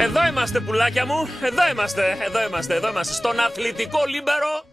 Εδώ είμαστε πουλάκια μου, εδώ είμαστε, εδώ είμαστε, εδώ είμαστε. Στον αθλητικό λίμπερο,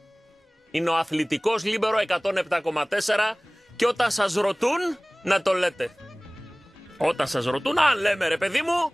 είναι ο αθλητικός λίμπερο 107,4 και όταν σας ρωτούν να το λέτε. Όταν σας ρωτούν, αν λέμε ρε παιδί μου,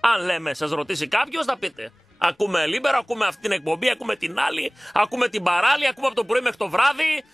αν λέμε σας ρωτήσει κάποιος θα πείτε. Ακούμε λίμπερο, ακούμε αυτή την εκπομπή, ακούμε την άλλη, ακούμε την παράλη, ακούμε από το πρωί μέχρι το βράδυ.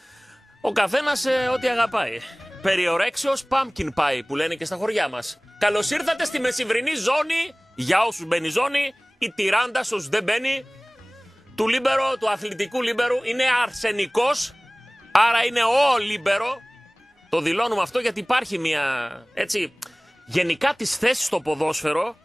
Ο καθένας ε, ό,τι αγαπάει. Περιορέξεως pumpkin pie που λένε και στα χωριά μας. Καλώς ήρθατε στη μεσημβρινή ζώνη, για όσους μπαίνει ζώνη, η τυράντα όσους δεν μπαίνει, του λίμπερο, του αθλητικού λίμπερου, είναι αρσενικός, άρα είναι ο λίμπερο. Το δηλώνουμε αυτό γιατί υπάρχει μια, έτσι, γενικά τις θέσεις στο ποδόσφαιρο,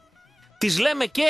τις λέμε και,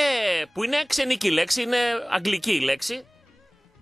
που είναι ξενική λέξη, είναι αγγλική λέξη.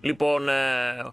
Λοιπόν, ε,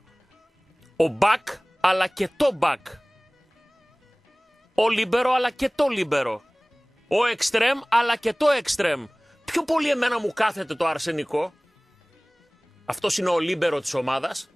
ο back, αλλά και το back. Ο λίμπερο, αλλά και το λίμπερο. Ο εξτρέμ, αλλά και το εξτρέμ. Πιο πολύ εμένα μου κάθεται το αρσενικό. Αυτός είναι ο λίμπερο της ομάδας.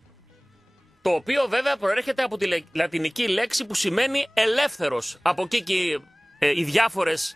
Το οποίο βέβαια προέρχεται από τη λατινική λέξη που σημαίνει ελεύθερος. Από εκεί και ε, οι διάφορες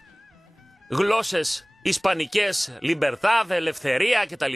γλώσσες ισπανικές, λιμπερθάδε, ελευθερία κτλ.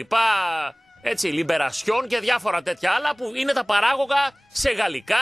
Έτσι, λιμπερασιόν και διάφορα τέτοια άλλα που είναι τα παράγωγα σε γαλλικά,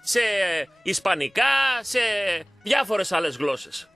σε ισπανικά, σε διάφορες άλλες γλώσσες.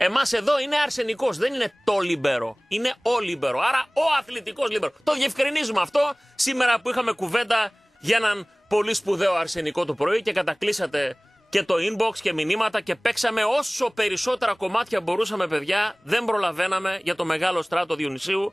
Εμάς εδώ είναι αρσενικός, δεν είναι το λιμπέρο. Είναι ο λιμπέρο. Άρα ο αθλητικός λιμπέρο. Το διευκρινίζουμε αυτό σήμερα που είχαμε κουβέντα για έναν πολύ σπουδαίο αρσενικό το πρωί και κατακλείσατε και το inbox και μηνύματα και παίξαμε όσο περισσότερα κομμάτια μπορούσαμε, παιδιά. Δεν προλαβαίναμε για το μεγάλο στράτο Διονυσίου.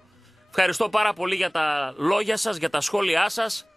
Ευχαριστώ πάρα πολύ για τα λόγια σας, για τα σχόλιά σας.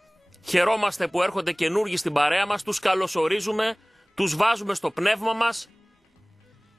Χαιρόμαστε που έρχονται καινούργοι στην παρέα μας. Τους καλωσορίζουμε, τους βάζουμε στο πνεύμα μας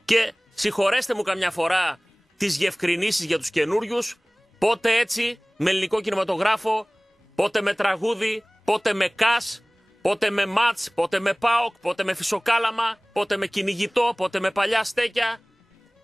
και Συγχωρέστε μου καμιά φορά τις διευκρινήσεις για τους καινούριους, πότε έτσι με ελληνικό κινηματογράφο, πότε με τραγούδι, πότε με κας, πότε με μάτς, πότε με πάοκ, πότε με φυσοκάλαμα, πότε με κυνηγητό, πότε με παλιά στέκια,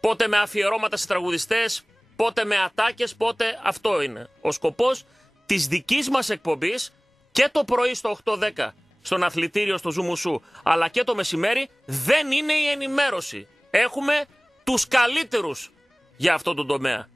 πότε με αφιερώματα σε τραγουδιστές, πότε με ατάκες, πότε αυτό είναι. Ο σκοπός της δικής μας εκπομπής και το πρωί στο 8-10 στον αθλητήριο στο Ζουμουσού, αλλά και το μεσημέρι δεν είναι η ενημέρωση. Έχουμε τους καλύτερους για αυτό το τομέα.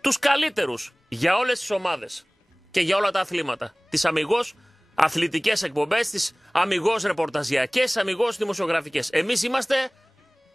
Τους καλύτερους για όλες τις ομάδες και για όλα τα αθλήματα. Τις αμυγός αθλητικές εκπομπές, τις αμυγός ρεπορταζιακές, αμυγός δημοσιογραφικές. Εμείς είμαστε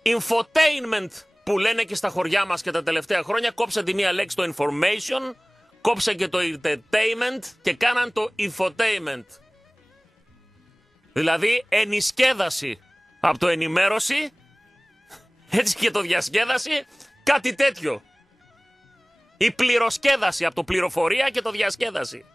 infotainment που λένε και στα χωριά μας και τα τελευταία χρόνια. Κόψαν τη μία λέξη το information, κόψαν και το entertainment και κάναν το infotainment. Δηλαδή ενισκέδαση από το ενημέρωση έτσι και το διασκέδαση, κάτι τέτοιο. Η πληροσκέδαση από το πληροφορία και το διασκέδαση.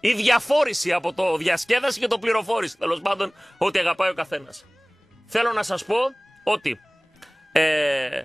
Η διαφόρηση από το διασκέδαση και το πληροφόρηση. Τέλος πάντων, ό,τι αγαπάει ο καθένας. Θέλω να σας πω ότι ε,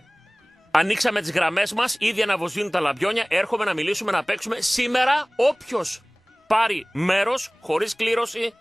ανοίξαμε τις γραμμές μας, ήδη αναβοσβήνουν τα λαμπιόνια. Έρχομαι να μιλήσουμε, να παίξουμε. Σήμερα, όποιος πάρει μέρος, χωρίς κλήρωση,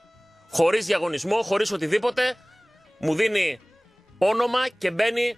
χωρίς διαγωνισμό, χωρίς οτιδήποτε, μου δίνει όνομα και μπαίνει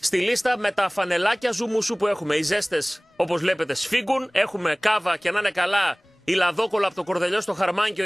στη λίστα με τα φανελάκια ζουμουσού που έχουμε. Οι ζέστες, όπως βλέπετε, σφίγγουν. Έχουμε κάβα και να είναι καλά η λαδόκολα από το κορδελιό στο χαρμάνκιο,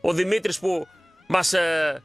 ο Δημήτρης που μας ε,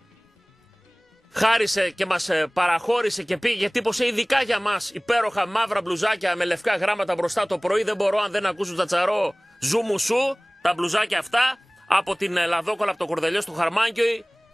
χάρισε και μας ε, παραχώρησε και πήγε, τύπωσε ειδικά για μας υπέροχα μαύρα μπλουζάκια με λευκά γράμματα μπροστά το πρωί. Δεν μπορώ αν δεν ακούσω τα τσαρό ζουμουσού, τα μπλουζάκια αυτά από την ε, λαδόκολα από το κορδελιό στο χαρμάνκιο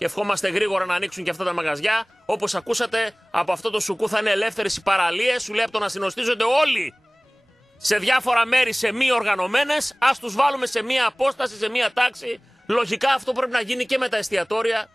και ευχόμαστε γρήγορα να ανοίξουν και αυτά τα μαγαζιά. Όπως ακούσατε, από αυτό το σουκού θα είναι ελεύθερες οι παραλίες. Σου λέει από το να συνοστίζονται όλοι σε διάφορα μέρη, σε μη οργανωμένες. Α τους βάλουμε σε μία απόσταση, σε μία τάξη. Λογικά αυτό πρέπει να γίνει και με τα εστιατόρια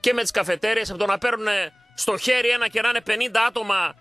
και με τις καφετέρειες. Από το να παίρνουν στο χέρι ένα και να είναι 50 άτομα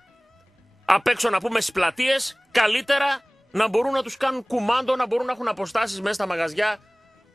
απ' έξω να πούμε στις πλατείες, καλύτερα να μπορούν να τους κάνουν κουμάντο, να μπορούν να έχουν αποστάσεις μέσα στα μαγαζιά.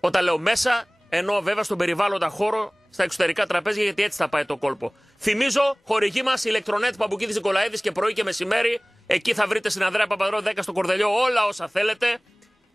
Όταν λέω μέσα, ενώ βέβαια στον περιβάλλοντα χώρο στα εξωτερικά τραπέζια, γιατί έτσι θα πάει το κόλπο. Θυμίζω, χορηγή μας ηλεκτρονέτ Παμπουκίδη Νικολαίδης και πρωί και μεσημέρι. Εκεί θα βρείτε στην Ανδρέα Παπαδρό 10 στο κορδελιό όλα όσα θέλετε.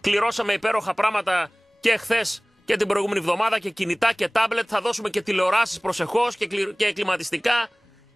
Κληρώσαμε υπέροχα πράγματα και χθες και την προηγούμενη εβδομάδα και κινητά και τάμπλετ. Θα δώσουμε και τηλεοράσεις προσεχώς και, και κλιματιστικά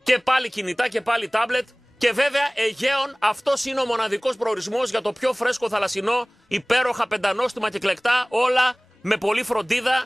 και πάλι κινητά και πάλι τάμπλετ. Και βέβαια Αιγαίων, αυτός είναι ο μοναδικός προορισμός για το πιο φρέσκο θαλασσινό, υπέροχα πεντανόστιμα και κλεκτά, όλα με πολύ φροντίδα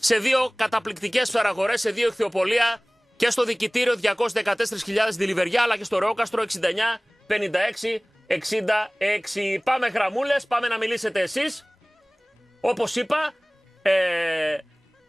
σε δύο καταπληκτικές φεραγορές, σε δύο ηχθειοπολία και στο δικητήριο 214.000 δηληβεριά, αλλά και στο Ρεόκαστρο 69 56 66. Πάμε γραμμούλες, πάμε να μιλήσετε εσείς. Όπως είπα, ε,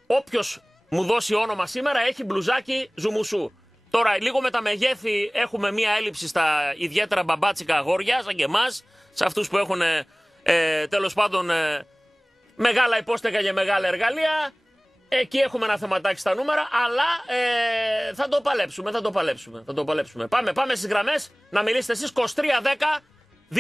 όποιος μου δώσει όνομα σήμερα έχει μπλουζάκι ζουμουσού. Τώρα, λίγο με τα μεγέθη έχουμε μία έλλειψη στα ιδιαίτερα μπαμπάτσικα αγόρια, σαν και εμάς, σε αυτούς που έχουν ε, τέλος πάντων ε, μεγάλα υπόστεγα για μεγάλα εργαλεία. Εκεί έχουμε ένα θεματάκι στα νούμερα, αλλά ε, θα το παλέψουμε, θα το παλέψουμε, θα το παλέψουμε. Πάμε, πάμε στις γραμμές, να μιλήσετε εσείς 2310 287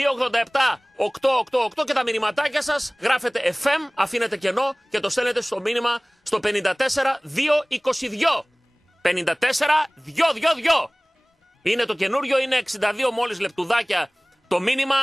888 και τα μηνυματάκια σας γράφετε FM, αφήνετε κενό και το στέλνετε στο μήνυμα στο 54 222. 54 222. Είναι το καινούριο, είναι 62 μόλις λεπτουδάκια το μήνυμα.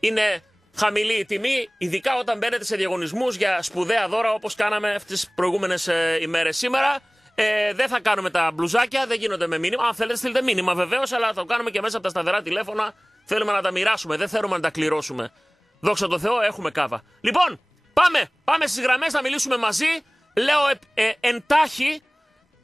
Είναι χαμηλή η τιμή, ειδικά όταν μπαίνετε σε διαγωνισμούς για σπουδαία δώρα όπως κάναμε αυτές τις προηγούμενες ε, ημέρες σήμερα. Ε, δεν θα κάνουμε τα μπλουζάκια, δεν γίνονται με μήνυμα. Αν θέλετε, στείλτε μήνυμα βεβαίως, αλλά θα το κάνουμε και μέσα από τα σταθερά τηλέφωνα. Θέλουμε να τα μοιράσουμε, δεν θέλουμε να τα κληρώσουμε. Δόξα τω Θεώ, έχουμε κάβα. Λοιπόν, πάμε, πάμε στις γραμμές να μιλήσουμε μαζί. Λέω ε, ε, εντάχει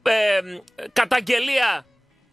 ε, καταγγελία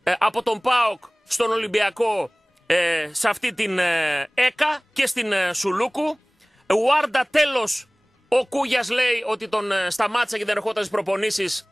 ε, από τον ΠΑΟΚ στον Ολυμπιακό ε, σε αυτή την ε, ΕΚΑ και στην ε, Σουλούκου. Ουάρντα τέλος ο Κούγιας λέει ότι τον σταμάτησε και δεν ερχόταν στις προπονήσεις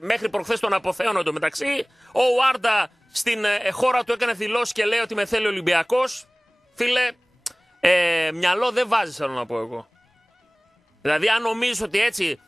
μέχρι προχθές τον αποθέωνο μεταξύ. Ο Ουάρντα στην χώρα του έκανε δηλώσεις και λέει ότι με θέλει ο Ολυμπιακός. Φίλε, ε, μυαλό δεν βάζεις, θέλω να πω εγώ. Δηλαδή, αν νομίζεις ότι έτσι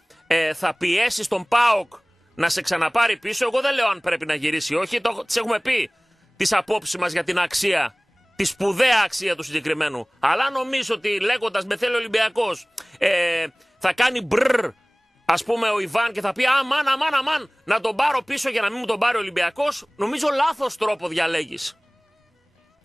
θα πιέσεις τον Πάοκ να σε ξαναπάρει πίσω, εγώ δεν λέω αν πρέπει να γυρίσει ή όχι. Το έχουμε πει τις απόψεις μας για την αξία, τη σπουδαία αξία του συγκεκριμένου. Αλλά νομίζω ότι λέγοντας με θέλει ο Ολυμπιακός ε, θα κάνει μπρρ ας πούμε ο Ιβάν και θα πει αμάν, αμάν, αμάν, να τον πάρω πίσω για να μην μου τον πάρει ο Ολυμπιακός, νομίζω λάθος τρόπο διαλέγεις.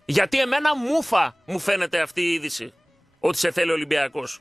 Γιατί εμένα μούφα μου φαίνεται αυτή η είδηση ότι σε θέλει ο Ολυμπιακός.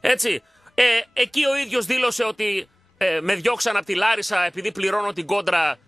Έτσι, ε, εκεί ο ίδιος δήλωσε ότι ε, με διώξαν από τη Λάρισα επειδή πληρώνω την κόντρα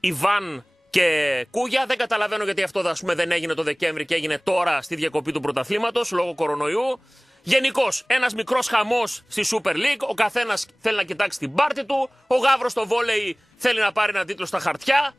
Ιβάν και Κούγια. Δεν καταλαβαίνω γιατί αυτό ας πούμε, δεν έγινε το Δεκέμβρη και έγινε τώρα στη διακοπή του πρωταθλήματος λόγω κορονοϊού. Γενικώς, ένας μικρός χαμός στη Super League. Ο καθένας θέλει να κοιτάξει την πάρτη του. Ο Γαύρος στο βόλεϊ θέλει να πάρει ένα τίτλο στα χαρτιά.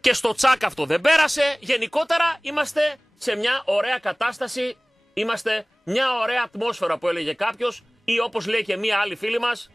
Και στο τσάκ αυτό δεν πέρασε. Γενικότερα είμαστε σε μια ωραία κατάσταση. Είμαστε μια ωραία ατμόσφαιρα που έλεγε κάποιος. Ή όπως λέει και μια άλλη φίλη μας.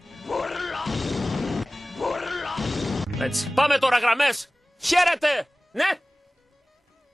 Έτσι. Πάμε τώρα γραμμές. Χαίρετε! Ναι!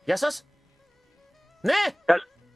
Γεια σας! Ναι!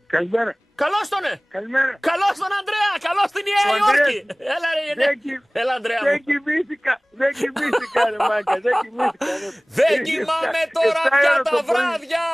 Καλημέρα. Καλώς τον! Ναι. Καλημέρα. Καλώς τον Αντρέα! Καλώς την Νέα Υόρκη! Έλα ρε, ναι. Έλα Αντρέα Δεν κοιμήθηκα, δεν κοιμήθηκα ρε μάκα, δεν κοιμήθηκα. Δεν κοιμάμαι τώρα πια τα βράδια!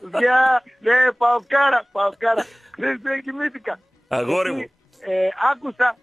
Δια, ναι, παοκάρα, παοκάρα. Δεν, δεν κοιμήθηκα. Αγόρι μου. Ε, άκουσα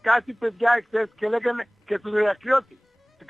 κάτι παιδιά εχθές και λέγανε και τον Ηρακλειώτη την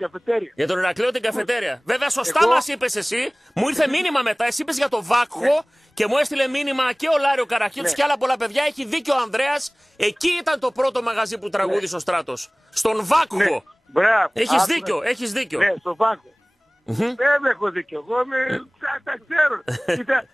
καφετέρια. Για τον Ηρακλείο την καφετέρια. Βέβαια, σωστά Εγώ... μας είπες εσύ. Μου ήρθε μήνυμα μετά. Εσύ είπε για το Βάκχο ναι. και μου έστειλε μήνυμα και ο Λάριο Καραχίτη ναι. και άλλα πολλά παιδιά. Έχει δίκιο ο Ανδρέας. Εκεί ήταν το πρώτο μαγαζί που τραγούδισε ναι. ο στράτος. Στον Βάκχο. Ναι. Έχεις δίκιο, έχεις δίκιο. Ναι, στο Βάκχο. Mm-hmm. Δεν έχω δίκιο. Εγώ με... τα ξέρω. Κοίτα,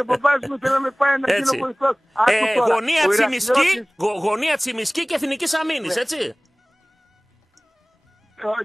ο παπάς μου θέλει να με πάει να γίνω βοηθός. Ε, γωνία, τσιμισκή, γωνία Τσιμισκή και Εθνικής Αμήνης, ναι. έτσι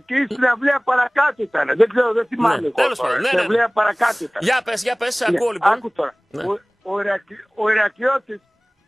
και η συναυλία παρακάτω ήταν. Δεν ξέρω, δεν θυμάμαι. Ναι, τέλος πάντων. Ναι, ναι, ναι. παρακάτω ήταν. Για πες, για πες, σε ακούω ναι, λοιπόν. Άκου τώρα. Ναι. Ο, ο, ο Ηρακλειώτης,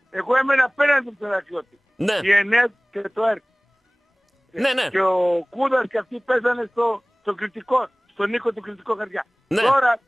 εγώ έμενα απέναντι από τον Ηρακλειώτη. Ναι. Η ΕΝΕΔ και το ΕΡΚ. Ναι, ναι. Και ο Κούδας και αυτοί παίζανε στο, στο κριτικό, στον Νίκο του κριτικό χαρτιά. Ναι. Τώρα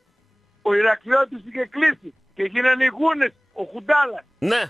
ο Ηρακλειώτης είχε κλείσει και γίνανε οι γούνες, ο Χουντάλας. Ναι.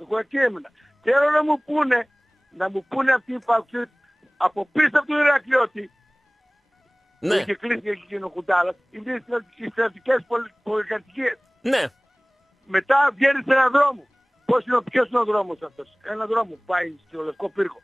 Εγώ εκεί έμεινα. Θέλω να μου πούνε, να μου πούνε αυτοί οι από πίσω από τον Ηρακλειώτη ναι. που είχε κλείσει και εκείνο ο Κουτάλας είναι οι στρατικές πολυκατοικίες. Ναι. Μετά βγαίνει σε έναν δρόμο. Πώς είναι, ποιος είναι ο δρόμος αυτός; Ένα δρόμο που πάει στο Λευκό Πύργο.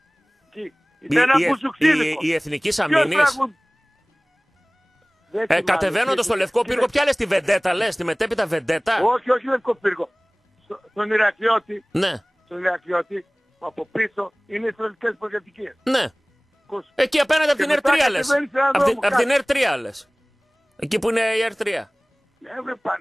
Εκεί. Είναι ένα η, η, η Εθνική Αμήνης... Ε, κατεβαίνοντας στο Λευκό Πύργο, ποια λες τη Βεντέτα, λες, τη μετέπειτα Βεντέτα; Όχι, όχι Λευκό Πύργο. Στο, στον Ηρακλειώτη, ναι. στον Ηρακλειώτη, από πίσω είναι οι στρατικές πολυκατοικίες. Ναι. Εκεί απέναντι από την R3 λες. Από την R3 λες. Εκεί που είναι η R3. Ναι,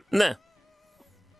ναι.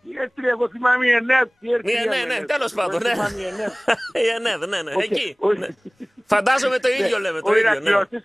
Η R3, εγώ θυμάμαι η ΕΝΕΔ. Ναι, ναι, ναι, τέλος πάντων. Ναι. Η ΕΝΕΔ, ναι, ναι, εκεί. Ναι. Φαντάζομαι το ίδιο λέμε, το ίδιο, ναι.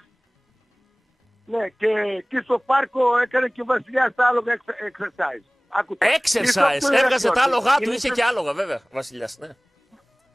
Ναι, και εκεί στο πάρκο έκανε και ο Βασιλιάς τα άλογα exercise. άκουτα. Exercise. Έβγαζε τα άλογα του, είχε και άλογα βέβαια. Βασιλιάς, ναι.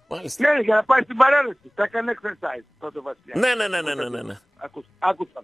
Μάλιστα. Ναι, για να πάει στην παρέλαση. Θα έκανε exercise τότε ο Βασιλιάς. Ναι, ναι, ναι, ναι, ναι, ναι. ναι. Άκουσα. Άκουσα.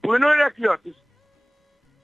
Που είναι ο Ηρακλειώτης.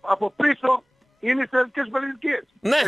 Από πίσω είναι οι στρατικές πολιτικές. Ναι,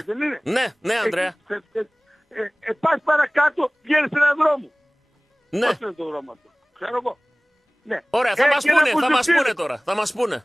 ναι, ναι, Ανδρέα. Ε, ε, ε, ε, πας παρακάτω, βγαίνεις έναν δρόμο. Ναι. Πώς είναι το δρόμο αυτό; Ξέρω εγώ. Ναι. Ωραία, θα Ε, μας και πούνε, ένα θα μας μπουζουξίδικο. πούνε τώρα. Θα μας πούνε.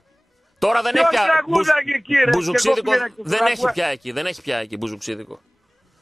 Τώρα δεν Ποιο έχει πια. τραγούδαγε εκεί, ρε, Μπουζουξίδικο και εγώ πήγαινα και δεν τραγούδα- έχει πια εκεί. Δεν έχει πια εκεί μπουζουξίδικο.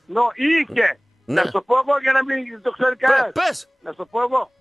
Νο, είχε. Ναι. Να σου το πω εγώ για να μην το ξέρει Πε, κανένας. πες. Να σου το πω εγώ.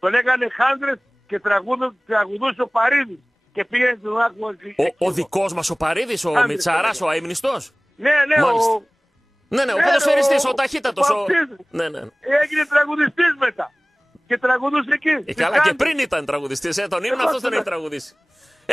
Τον έκανε χάντρες και τραγούδου, τραγουδούσε ο Παρίδης. Και πήγαινε στον άκουγα. Ο, ο δικός μας ο Παρίδης, ο Άντρες, Μιτσαράς, άντρες. ο αειμνηστός. Ναι, ναι, Μάλιστα. ο... Ναι, ναι, ο Ναι, ποδοσφαιριστής, ο- ο ταχύτατος. ο Ο... Παπτίδης. Ναι, ναι. έγινε τραγουδιστής μετά. Και τραγουδούσε εκεί. Ε, στις καλά, και χάντρες. πριν ήταν τραγουδιστής, ε, τον ήμουν, Εγώ αυτός δεν ναι. έχει τραγουδήσει.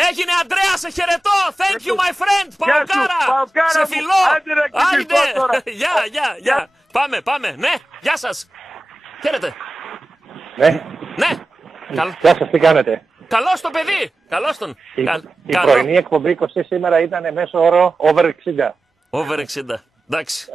Έγινε Αντρέα, σε χαιρετώ! Thank you my friend! Γεια σου, Παοκάρα! Παοκάρα Σε μου. φιλώ! Άντε να κοιμηθώ τώρα. Γεια, γεια, γεια! Πάμε, πάμε! Ναι, γεια σας! Χαίρετε! Ναι. Ναι! Καλ... Γεια σας, τι κάνετε; Καλώς το παιδί! Καλώς τον! Η, Καλ- η καλό. πρωινή εκπομπή 20 σήμερα ήταν μέσω όρο over 60. Over 60. Εντάξει.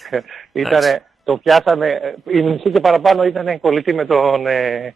Ήτανε, το πιάσαμε, η μισή και παραπάνω ήταν κολλητή με τον, ε,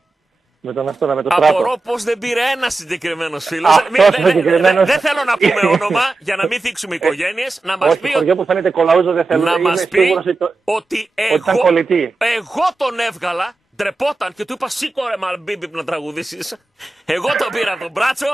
με τον αυτόν, με τον στράτο. Απορώ πώ δεν πήρε ένα συγκεκριμένος φίλος. Αυτός Δεν συγκεκριμένος. θέλω να πούμε όνομα για να μην θίξουμε οικογένειες. Να μας Όχι, πει, χωριό που φαίνεται κολαούζο δεν θέλω να είμαι μας πει σίγουρος ότι το- ότι ήταν εγώ, κολλητή. εγώ τον έβγαλα, ντρεπόταν και του είπα σήκω ρε Μαλμπίμπι να τραγουδήσεις. Εγώ τον πήρα από τον μπράτσο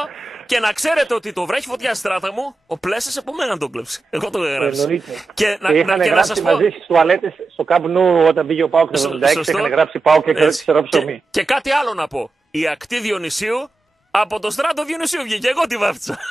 και να ξέρετε ότι το βρέχει φωτιά στη στράτα μου, ο Πλέσσες από μένα τον κλέψε. Εγώ το έγραψα. Εννοείται. Και, να, Και να, είχαν και να γράψει σας πω, μαζί στις τουαλέτες στο Καμπνού όταν πήγε ο Πάοκ το Σω- 76 σωστό. είχαν γράψει Πάοκ και Έτσι. ξερό ψωμί. Και, και κάτι άλλο να πω. Η ακτή Διονυσίου από το στράτο Διονυσίου βγήκε. Εγώ τη βάφτισα.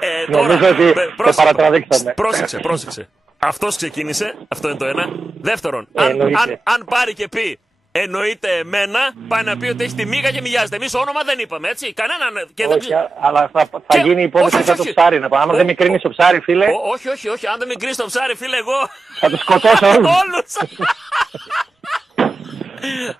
ε, Νομίζω ότι ε, το πρόσεξε, παρατραβήξαμε. Πρόσεξε, πρόσεξε. Αυτός ξεκίνησε, αυτό είναι το ένα. Δεύτερον, Ε, αν, εννοείται. αν, αν πάρει και πει εννοείται εμένα, πάει να πει ότι έχει τη μίγα και μοιάζεται. Εμείς όνομα δεν είπαμε, έτσι. Κανέναν. Και δεν Όχι, ξε- α- αλλά θα, θα Και- γίνει υπόθεση όχι, σαν το όχι. ψάρι. Να πω. Άμα Ο- δεν με κρίνεις το ψάρι, φίλε, Ο- όχι, όχι, όχι. Αν δεν με κρίνεις το ψάρι, φίλε, εγώ. θα τους σκοτώσω όλους. Όλους.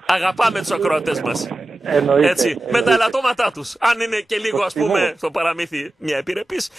Αγαπάμε τους ακροατές μας. Εννοείται. Έτσι, με εννοείται. τα ελαττώματά τους. Αν είναι και λίγο, ας πούμε, θυμό. στο παραμύθι μια επιρρεπής.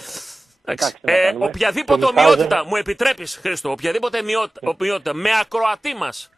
Εντάξει. Εντάξει, να Ε, κάνουμε. οποιαδήποτε Το Μιχάουζεν- ομοιότητα, μου επιτρέπεις, Χρήστο, οποιαδήποτε ομοιότητα, ομοιότητα με ακροατή μας,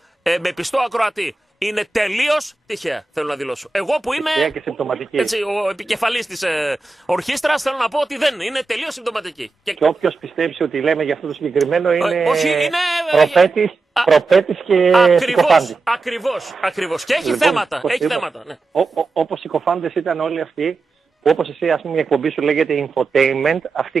ε, με πιστό ακροατή, είναι τελείως τυχαία, θέλω να δηλώσω. Εγώ που είμαι Τυχαία και συμπτωματική. έτσι, ο επικεφαλής της ε, ορχήστρας, θέλω να πω ότι δεν είναι, είναι τελείως συμπτωματική. Και Και όποιος πιστέψει ότι λέμε για αυτό το συγκεκριμένο είναι, όχι, είναι, ε, προφέτης, α- προφέτης και Ακριβώς, συκοφάντης. ακριβώς, ακριβώς. Και έχει Λοιπόν, θέματα, έχει Κωστή μου, θέματα. Ναι. ο- ο- όπως οι συκοφάντες ήταν όλοι αυτοί, που όπως εσύ ας πούμε η εκπομπή σου λέγεται infotainment, αυτοί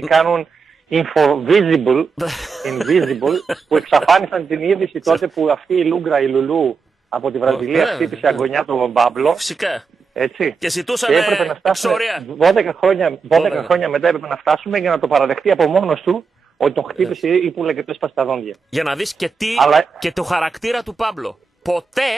κάνουν infovisible, invisible, που εξαφάνισαν την είδηση τότε που αυτή η Λούγκρα, η Λουλού, από τη Βραζιλία ναι, χτύπησε ναι. αγωνιά τον Μπάμπλο, Φυσικά. έτσι. Και ζητούσαν Και έπρεπε να φτάσουμε εξορία. 12 χρόνια, 12 12. χρόνια μετά έπρεπε να φτάσουμε για να το παραδεχτεί από μόνος του ότι τον χτύπησε η πουλα και το έσπασε τα δόντια. Για να δεις και τι Αλλά- και το χαρακτήρα του Πάμπλο. Ποτέ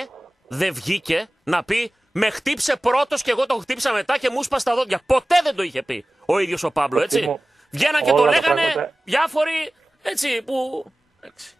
δεν βγήκε να πει με χτύπησε πρώτος και εγώ τον χτύπησα μετά και μου σπάσε τα δόντια. Ποτέ δεν το είχε πει ο ίδιος ο Πάμπλο, Κωστή έτσι. μου, Βγαίναν και το όλα τα λέγανε πράγματα- διάφοροι, έτσι, που... έτσι.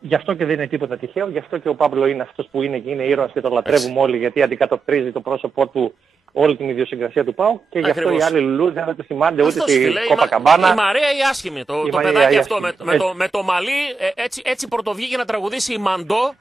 Γι' αυτό και δεν είναι τίποτα τυχαίο, γι' αυτό και ο Παύλο είναι αυτός που είναι και είναι ήρωας και τον λατρεύουμε όλοι γιατί αντικατοπτρίζει το πρόσωπό του όλη την ιδιοσυγκρασία του ΠΑΟ και γι' αυτό Ακριβώς. οι άλλοι λουλού δεν το θυμάται ούτε Αυτός, τη φίλε, η Κόπα Μα- Καμπάνα. Η Μαρία η άσχημη, το, Η το Μαρία παιδάκι η αυτό άσχημη. με, με, το, με το μαλλί, ε, έτσι, έτσι πρωτοβγήκε να τραγουδήσει η Μαντό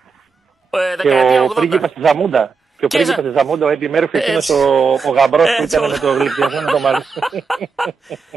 ε, Και δεκαετία ο 80. πρίγκιπας της Ζαμούντα. Και ο Και πρίγκιπας ζα- της Ζαμούντα, ο Έντι Μέρφυ, εκείνος Έτσι. ο, ο γαμπρός που Έτσι, ήταν ο- με το γλυπτιασμένο το μαλλί.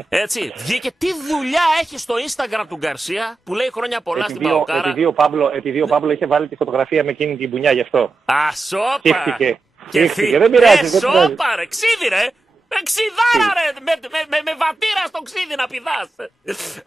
Έτσι, βγήκε τι δουλειά έχει στο Instagram του Γκαρσία που λέει χρόνια πολλά στην επειδή, ο, Παοκάρα. επειδή, ο Παύλο, επειδή ο Παύλο είχε βάλει τη φωτογραφία με εκείνη την πουνιά γι' αυτό. Α, σόπα! Χύχτηκε. Και Χύχτηκε. φύ- Δεν πειράζει, Ε, δεν πειράζει. σόπα ρε, ξύδι ρε! Με ξυδάρα ρε! Με, με, με, με βατήρα στο ξύδι να πηδάς! Έτσι,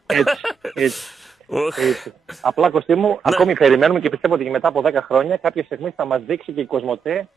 έτσι. Οχ. Έτσι. Απλά Κωστή μου, Ναι. ακόμη περιμένουμε και πιστεύω ότι και μετά από 10 χρόνια κάποια στιγμή θα μας δείξει και η Κοσμοτέ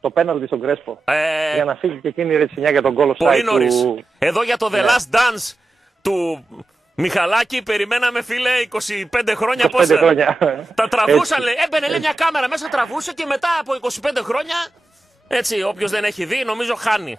το πέναλτι στον Κρέσπο. Ε, Για να φύγει και εκείνη η ρετσινιά για τον goal πολύ offside νωρίς. του... Εδώ για το The Ναι. Last Dance του Μιχαλάκη περιμέναμε φίλε 25 χρόνια 25 πόσα. χρόνια. Τα τραβούσαν, Έτσι. λέει, έμπαινε λέει, μια κάμερα μέσα, τραβούσε και μετά από 25 χρόνια, έτσι, όποιος δεν έχει δει, νομίζω χάνει.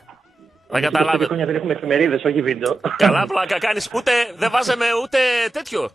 Θα 25 καταλάβετε. χρόνια δεν έχουμε εφημερίδες, όχι βίντεο. Καλά πλάκα κάνεις. Ούτε, δεν βάζαμε ούτε τέτοιο.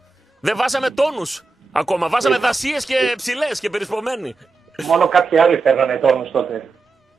Δεν βάζαμε τόνους. Ακόμα βάζαμε δασίες και ψηλές και περισπομένοι. Μόνο κάποιοι άλλοι φέρνανε τόνους τότε.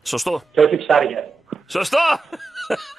Σωστό. Και όχι ψάρια. Σωστό.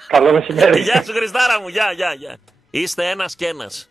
Καλό μεσημέρι. Γεια σου Χριστάρα μου, γεια, γεια, γεια. Είστε ένας και ένας.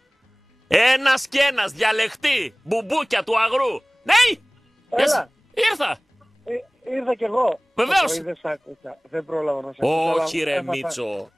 Ένας και ένας, διαλεχτή, μπουμπούκια του αγρού. Ναι! Έλα. Ήρθα. Ε, ήρθα κι εγώ. Βεβαίως. Το πρωί Δεν σ' άκουσα. Δεν πρόλαβα να σ' ακούσω. Όχι αλλά ρε έμαθα- Μίτσο.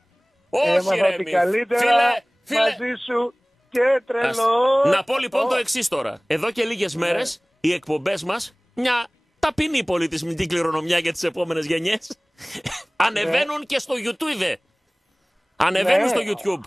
Όχι Έμαθα ρε ότι Μίτσο. καλύτερα Φίλε, φίλε. μαζί σου και Ας- τρελό. Να πω λοιπόν το εξής τώρα. Εδώ και λίγες μέρες οι εκπομπές μας, μια ταπεινή πολιτισμική κληρονομιά για τις επόμενες γενιές, ανεβαίνουν και στο YouTube. Ανεβαίνουν Ναι. στο YouTube.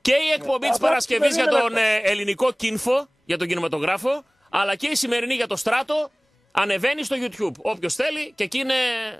Και η εκπομπή της Αυτό Παρασκευής δεν για είναι τον ε, ελληνικό κίνφο, για τον κινηματογράφο, αλλά και η σημερινή για το στράτο, ανεβαίνει στο YouTube. Όποιος θέλει και εκεί είναι...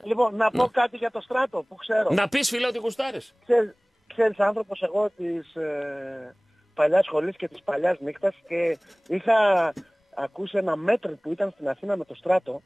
Λοιπόν, να πω κάτι για το στράτο που ξέρω. Να πεις φίλε ότι γουστάρεις. Ξέρεις, ξέρεις άνθρωπος εγώ της ε, παλιάς σχολής και της παλιάς νύχτας και είχα ακούσει ένα μέτρο που ήταν στην Αθήνα με το στράτο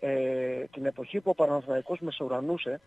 ε, την εποχή που ο Παναθηναϊκός μεσουρανούσε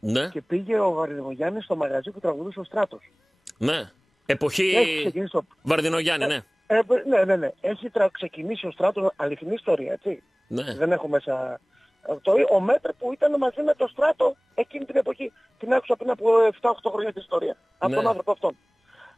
Ναι, και πήγε ο Βαρδινογιάννης στο μαγαζί που τραγουδούσε ο στράτος. ναι. Εποχή Έχει ξεκινήσει το... Βαρδινογιάννη, ναι. Ε, ναι, ναι, ναι. Έχει τρα... ξεκινήσει ο στράτος, αληθινή ιστορία, έτσι. ναι. Δεν έχω μέσα... ε, Το, ο Μέτρ που ήταν μαζί με το στράτο εκείνη την εποχή. Την άκουσα πριν από 7-8 χρόνια την ιστορία. Από Ναι. τον άνθρωπο αυτόν.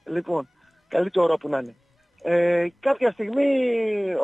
Λοιπόν, καλή το ώρα που να είναι. Ε, κάποια στιγμή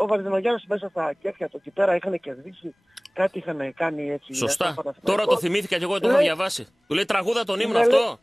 ο Βαρδινογιάννης μέσα στα κέφια του εκεί πέρα είχαν κερδίσει. Κάτι είχαν κάνει έτσι. Σωστά. ένα Παναθηναϊκό. Τώρα το θυμήθηκα και εγώ το έχω Ναι. διαβάσει. Του λέει τραγούδα τον ύμνο Ναι, αυτό.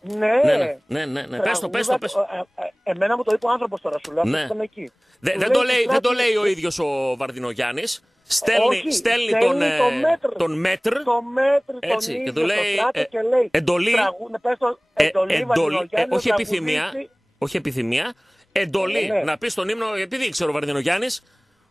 Ναι, Ναι, ναι, ναι, ναι, ναι. Πες το, πες το, Τραγούδα, πες. ε, ε, Εμένα μου το είπε ο άνθρωπος τώρα σου λέω. Ναι. αυτός ήταν εκεί. Δε- Του δεν, το του λέει, δεν το στράτου- λέει ο ίδιος ο Βαρδινογιάννης. Στέλνει, Όχι, στέλνει στέλνει τον, ε, το μέτρ. τον μέτρ. Το μέτρ Έτσι, τον και ίδιο του λέει, στο στράτο ε, και λέει εντολή- τραγού- ναι, πες το, ε, εντολή, εντολή, Βαρδινογιάννη, ε, όχι να επιθυμία, τραγουδήσει. Όχι επιθυμία, εντολή Ναι, ναι. να πεις στον ύμνο, επειδή ήξερε ο Βαρδινογιάννης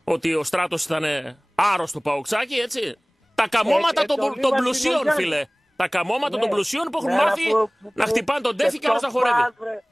ότι ο στράτος ήταν ε, άρρωστο παουξάκι, έτσι. Τα καμώματα Ε, των, εντολή των πλουσίων, Βαρδινογιάννη. φίλε. Τα καμώματα Ναι. των πλουσίων που έχουν Ναι, μάθει που- που- να χτυπάνε τον τέφι και σε άλλος να ποιον χορεύει. πας, βρε,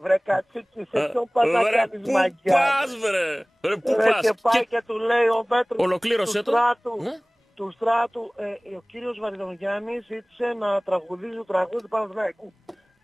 Βρε κατσίκι, σε ποιον πας να Βρε, κάνεις πού μαγιά. πας, βρε. Βρε, πού Ρε, πας. και πάει Και- και του λέει ο Πέτρος Ολοκλήρωσε του το. στράτου, Ναι. του στράτου ε, ο κύριος Βαρδινογιάννης ζήτησε να τραγουδίζει το τραγούδι του Παναθηναϊκού.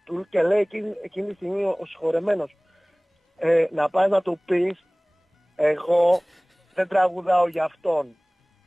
Του και λέει εκείνη, εκείνη τη στιγμή ο, ο συγχωρεμένος ε, να πας να του πεις εγώ δεν τραγουδάω για αυτόν.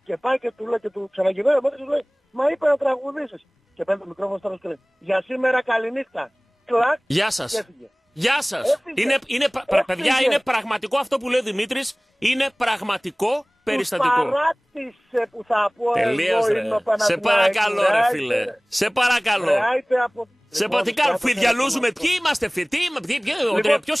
Και πάει και του λέει και του ξαναγυρνάει οπότε του λέει μα είπε να τραγουδήσεις. Και παίρνει το μικρόφωνο στο τέλος και λέει για σήμερα καληνύχτα. Κλακ Γεια και σας. έφυγε. Γεια σας. Έφυγε. Είναι, είναι, πρα- Έφυγε. παιδιά, είναι πραγματικό αυτό που λέει ο Δημήτρης. Είναι πραγματικό περιστατικό. Τους παράτησε που θα πω Τελείως, εγώ ρε. είμαι ο Σε Παναθηναϊκός. παρακαλώ, ρε Άιτε, φίλε. Σε παρακαλώ. ρε, άιτε από... Σε Λοιπόν, τι κάνουμε, κάτω, φιδιαλούζουμε. κάτω, Ποιοι είμαστε, φι, τι είμαι, ποιοι, ποιοι, ο- Λοιπόν. ποιος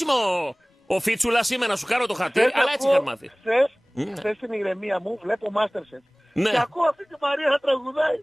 είμαι ο, ο Φίτσουλα είμαι να σου κάνω το χατήρι, Χθες αλλά έτσι ακούω- είχα μάθει. Χθες, Ναι. χθες στην ηρεμία μου βλέπω Masterchef. Ναι. Και ακούω αυτή τη Μαρία να τραγουδάει.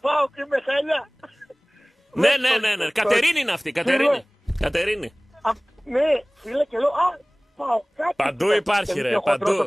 Πάω και με χαλιά. Ναι, το- ναι, ναι, ναι. το- Κατερίνη είναι αυτή, Κατερίνη. Κατερίνη. Α, Ναι, φίλε και λέω, α, πάω κάτι. Παντού υπάρχει, ρε, παντού.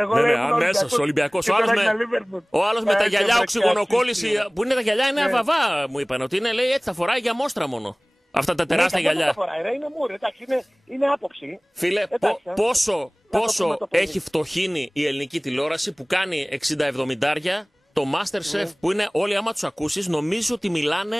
Εγώ Ναι, λέω, ναι, ήμουν αμέσως, Ολυμπιακός. και Ο άλλος τώρα με- είναι Liverpool. Ο άλλος με τα Άιτε, γυαλιά βρε, οξυγονοκόλληση. κατσίκι. Που είναι τα γυαλιά, είναι Ναι. αβαβά, μου είπαν. Ότι είναι, λέει, έτσι τα φοράει για μόστρα μόνο. Αυτά τα τεράστια Ναι, κανένα γυαλιά. δεν τα φοράει, ρε, είναι μούρι, εντάξει, είναι, είναι άποψη. Φίλε, Εντάξει, πο- α. πόσο, Να το πούμε πόσο το παιδί. έχει φτωχύνει η ελληνική τηλεόραση που κάνει 60-70 το Masterchef Ναι. που είναι όλοι άμα τους ακούσεις νομίζω ότι μιλάνε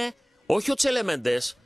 όχι ο Τσελεμεντές,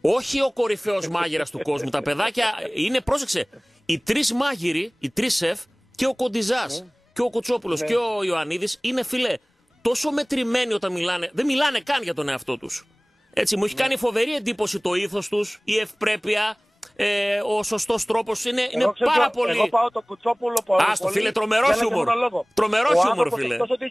όχι ο κορυφαίος μάγειρας του κόσμου. Τα παιδάκια είναι, πρόσεξε, οι τρεις μάγειροι, οι τρεις σεφ και ο Κοντιζάς Ναι. και ο Κοτσόπουλος και ο Ιωαννίδης είναι φίλε τόσο μετρημένοι όταν μιλάνε, δεν μιλάνε καν για τον εαυτό τους. Έτσι, μου έχει Ναι. κάνει φοβερή εντύπωση το ήθος τους, η ευπρέπεια, ε, ο σωστός τρόπος. Είναι, είναι Εγώ ξέρω, πάρα πολύ... Εγώ πάω το κουτσόπουλο πολύ. Άστο, πολύ, φίλε, τρομερό για ένα χιούμορ. και μόνο λόγο. Τρομερό Ο χιούμορ, άνθρωπος φίλε. Εκτός ότι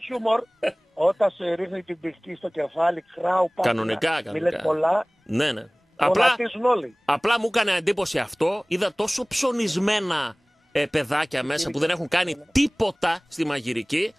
χιούμορ, όταν σε ρίχνει την πηχτή στο κεφάλι, χράου, πάτημα, Κανονικά, Μη κανονικά. λες πολλά, Ναι, ναι. Απλά, γονατίζουν όλοι. απλά μου έκανε εντύπωση αυτό. Είδα τόσο ψωνισμένα ε, παιδάκια μέσα που δεν έχουν κάνει τίποτα στη μαγειρική.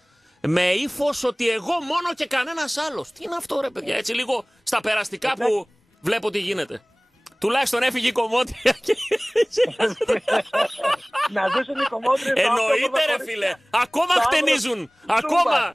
Με ύφος ότι εγώ μόνο και κανένας άλλος. Τι είναι αυτό, ρε παιδιά, έτσι λίγο στα περαστικά που βλέπω τι γίνεται. Τουλάχιστον έφυγε η κομμότρια και. Να ζήσουν οι κομμότριες στο Εννοείται, αυτόβολο ρε χωρίς- φίλε. Ακόμα Σταύρος, χτενίζουν. Ζούμπα. Ακόμα.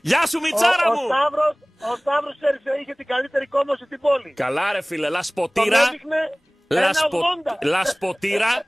Γεια σου, Ο, Μιτσάρα ο, μου. Σταύρος, ο Σταύρος ξέρεις, είχε την καλύτερη κόμωση στην πόλη. Καλά, ρε φίλε, Τον λασποτήρα. Έδειχνε ένα Λασπο... 80. Λασποτήρα.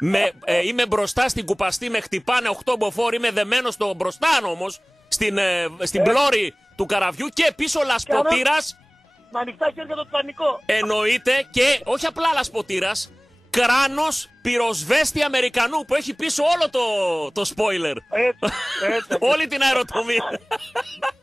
με, ε, είμαι μπροστά στην κουπαστή, με χτυπάνε 8 μποφόρ. Είμαι δεμένος στο μπροστά όμως, στην, ε, στην πλώρη του καραβιού και πίσω λασποτήρας. Με ανοιχτά χέρια το τιτανικό. Εννοείται και όχι απλά λασποτήρας, κράνος πυροσβέστη Αμερικανού που έχει πίσω όλο το, το spoiler. Έτσι, έτσι. Όλη την αεροτομία.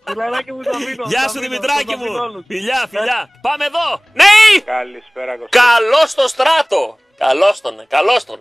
Φιλαράκι μου, τα αφήνω. Γεια τα σου αφήνω, Δημητράκη τα αφήνω μου. όλους. Φιλιά, φιλιά. Πάμε εδώ. Ναι! Καλησπέρα Κωστή. Καλό στο στράτο. Καλό τον, καλό τον.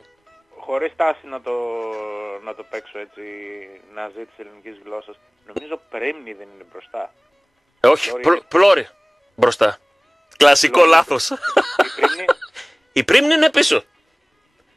Χωρίς τάση να το, να το παίξω έτσι, να ζει της ελληνικής γλώσσας. Νομίζω πρέμνη δεν είναι μπροστά. Ε, όχι, Πλώρη. πλ- πλώρη. Μπροστά. Κλασικό Πλώρη. λάθος. Η πρέμνη Η πρίμνη είναι πίσω.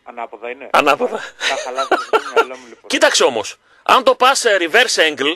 ανάποδα είναι. Ανάποδα. Τα χαλάσει το μυαλό μου λοιπόν. Κοίταξε όμως. Αν το πας σε reverse angle,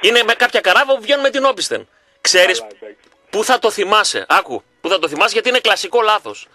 είναι με κάποια καράβα που βγαίνουν με την όπισθεν. Ξέρεις Καλά, εντάξει. πού θα το θυμάσαι. Άκου. Πού θα το θυμάσαι γιατί είναι κλασικό λάθος.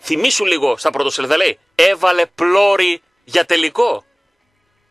Θυμήσου λίγο στα πρωτοσέλιδα λέει. Έβαλε πλώρη για τελικό.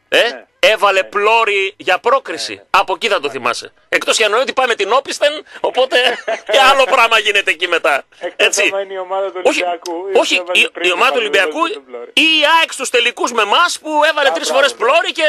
Ε, Ναι. Έβαλε πλώρη για πρόκριση. Από εκεί θα το θυμάσαι. Εκτός και εννοεί ότι πάμε την όπισθεν, οπότε και άλλο πράγμα γίνεται εκεί μετά. Εκτός Έτσι. άμα είναι η ομάδα του Όχι, Ολυμπιακού. όχι έβαλε η, πριν η ομάδα του έβαλε Ολυμπιακού όλους τον Πλώρη. ή η ΑΕΚ στους τελικούς με εμάς που έβαλε Α, τρεις μπράβο, φορές μπράβο. πλώρη και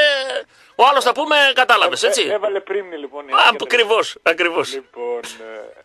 ο άλλος θα πούμε κατάλαβες, Ε, έτσι. Έβαλε πρίμνη λοιπόν. η Α, ΑΕΚ και ακριβώς, ακριβώς. Λοιπόν,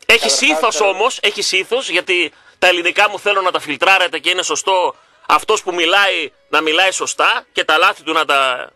ε, Έχει καταρχάς, ήθος θέλω- όμως, έχει ήθος, γιατί τα ελληνικά μου θέλω να τα φιλτράρετε και είναι σωστό αυτός που μιλάει να μιλάει σωστά και τα λάθη του να τα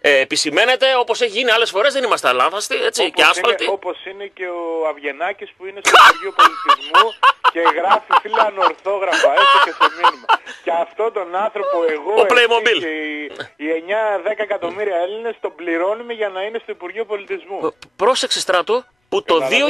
ε, επισημαίνετε όπως έχει γίνει άλλες φορές δεν είμαστε αλάθαστοι, έτσι, Όπως και άσφαλτοι. Είναι, όπως είναι και ο Αβγενάκης που είναι στο Υπουργείο Πολιτισμού και γράφει φίλε ανορθόγραφα, έστω και σε μήνυμα. Και αυτόν τον άνθρωπο εγώ Ο εσύ Playmobil. και οι, οι 9-10 εκατομμύρια Έλληνες τον πληρώνουμε για να είναι στο Υπουργείο Πολιτισμού. Π- Πρόσεξε στράτο που το Καταλαβαίνω.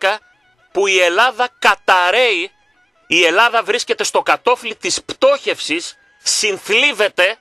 2010 που η Ελλάδα καταραίει, η Ελλάδα βρίσκεται στο κατόφλι της πτώχευσης, συνθλίβεται,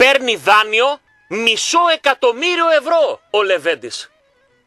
παίρνει δάνειο μισό εκατομμύριο ευρώ ο Λεβέντης.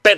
500,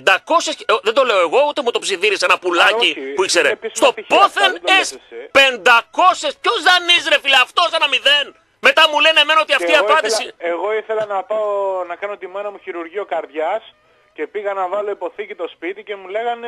ε, δεν το λέω εγώ, ούτε μου το ψιθύρισε ένα πουλάκι όχι, που ήξερε. είναι επίσημα Στο στοιχεία αυτά, πόθεν δεν το λες εσ εσύ. 500, ποιος δανείς ρε φίλε, αυτός ένα μηδέν. Μετά μου λένε εμένα ότι Και αυτή η εγώ απάντηση... Ήθελα, εγώ ήθελα να πάω να κάνω τη μάνα μου χειρουργείο καρδιάς και πήγα να βάλω υποθήκη το σπίτι και μου λέγανε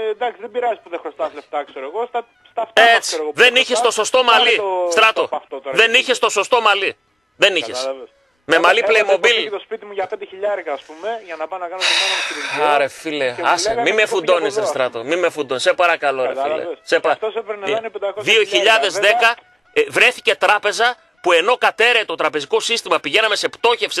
εντάξει δεν πειράζει που δεν χρωστάς λεφτά ξέρω εγώ, στα, στα αυτά μας, Έτσι. ξέρω εγώ, που Δεν δεν είχε το χρωστάς, σωστό πάρε μαλλί. το- Στράτο. το παυτό τώρα. Δεν είχες το σωστό μαλλί. Δεν είχες. Κατάλαβες. Με μαλλί Έβαζα Playmobil. υποθήκη το σπίτι μου για 5 χιλιάρικα ας πούμε για να πάω να κάνω τη μάνα μου χειρουργείο. Άρε φίλε, Και μου άσε, λέγανε μη με «Έχω φύγει φουντώνεις, από εδώ». στράτο. Μη με φουντώνεις, σε παρακαλώ, ρε φίλε. Κατάλαβες. Σε πα- Αυτός έπαιρνε δάνειο 500 2010 ε, βρέθηκε τράπεζα που ενώ κατέρε το τραπεζικό σύστημα πηγαίναμε σε πτώχευση,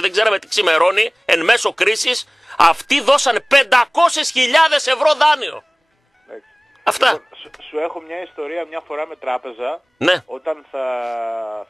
δεν ξέραμε τι ξημερώνει, εν μέσω κρίσης, αυτοί δώσαν 500.000 ευρώ δάνειο. Εντάξει. Αυτά. Λοιπόν, σου, σου έχω μια ιστορία μια φορά με τράπεζα Ναι. όταν θα,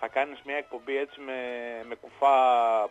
θα κάνεις μια εκπομπή έτσι με, με κουφά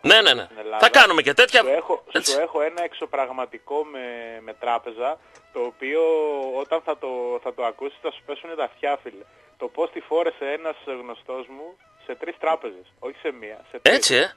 που Ναι, είναι ναι, ναι. στην Ελλάδα. Θα κάνουμε και τέτοια. Σου έχω, Έτσι. σου έχω ένα εξωπραγματικό με, με τράπεζα το οποίο όταν θα το, θα το ακούσεις θα σου πέσουν τα αυτιά φίλε. Το πώς τη φόρεσε ένας γνωστός μου σε τρεις τράπεζες, όχι σε μία, σε τρεις. Έτσι, ε.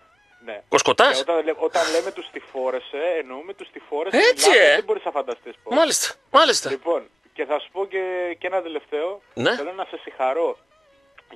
Ναι. Κοσκοτάς. Και όταν, λέ- όταν λέμε τους τη φόρεσε, εννοούμε τους τη φόρεσε Έτσι, Ελλάδα, ε. δεν μπορείς να φανταστείς πώς. Μάλιστα, μάλιστα. Λοιπόν, και θα σου πω και, και ένα τελευταίο. Ναι. Θέλω να σε συγχαρώ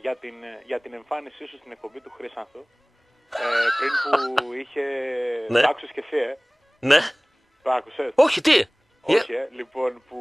για την, για την εμφάνισή σου στην εκπομπή του Χρήσανθου. Ε, πριν που είχε... Ναι. Το άκουσες και εσύ, ε. Ναι. Το άκουσες; Όχι, τι; Όχι, ε. Λοιπόν, που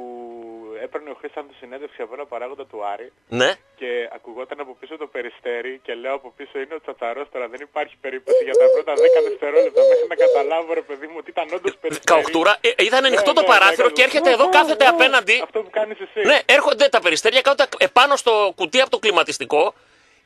έπαιρνε ο Χρήσανθος συνέντευξη από ένα παράγοντα του Άρη Ναι. και ακουγόταν από πίσω το περιστέρι και λέω από πίσω είναι ο Τσατσαρός τώρα δεν υπάρχει περίπτωση για τα πρώτα 10 δευτερόλεπτα μέχρι να καταλάβω ρε παιδί μου ότι ήταν όντως περιστέρι. Καοκτούρα, ε, ήταν ανοιχτό Ναι, το ναι, παράθυρο ναι, και έρχεται ναι. εδώ, κάθεται Ου, ου, απέναντι. Αυτό που κάνεις εσύ. Ναι, έρχονται τα περιστέρια κάτω τα- επάνω στο κουτί από το κλιματιστικό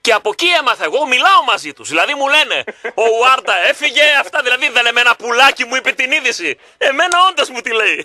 και από εκεί έμαθα εγώ, μιλάω μαζί τους. Δηλαδή μου λένε, ο Ουάρτα έφυγε, αυτά δηλαδή δεν λέμε ένα πουλάκι μου είπε την είδηση. Εμένα όντως μου τη λέει.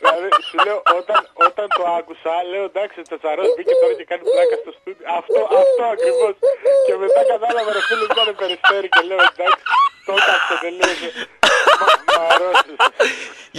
Δηλαδή, σου λέω, όταν, όταν το άκουσα, λέω εντάξει, ο Τσατσαρός μπήκε τώρα και κάνει πλάκα στο στούντιο. Αυτό, αυτό ακριβώς. Και μετά κατάλαβα ρε φίλε ήταν περιστέρι και λέω εντάξει, το έκαψε, τελείωσε. Μα- Μ' αρρώστησε.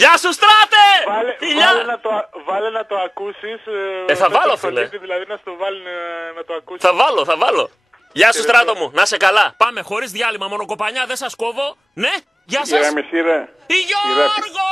Γεια σου στράτε! Βάλε, Φιλιά! βάλε, να το, βάλε να το ακούσεις. Ε, θα με το βάλω, σχολείο, φίλε. Δηλαδή να στο βάλουν ε, να το ακούσεις. Θα βάλω, θα βάλω. Γεια σου Χαιρετώ. στράτο μου, να σε καλά. Πάμε χωρίς διάλειμμα, μονοκοπανιά, δεν σας κόβω. Ναι, γεια σας. μεσήρα. Γιώργο!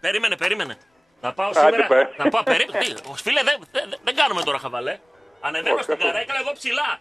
Περίμενε, περίμενε. Θα πάω Άντε, σήμερα. παι. Θα πάω περίμενε. Τι, Φίλε, δεν δεν- δεν κάνουμε τώρα χαβαλέ. Ανεβαίνω Όχι, στην καθόλου. καρέκλα εγώ ψηλά.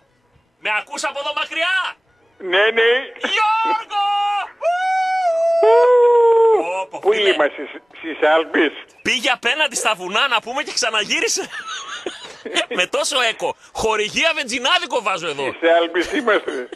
Με ακούς από εδώ μακριά; Ναι, ναι. Γιώργο! Ω, πω, Πού φίλε, είμαστε, στις Άλπεις. Πήγε απέναντι στα βουνά να πούμε και ξαναγύρισε. Με τόσο έκο. Χορηγία βενζινάδικο βάζω εδώ. Στις Άλπεις είμαστε.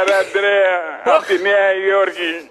Άρα, Αντρέα, από τη Νέα Υόρκη.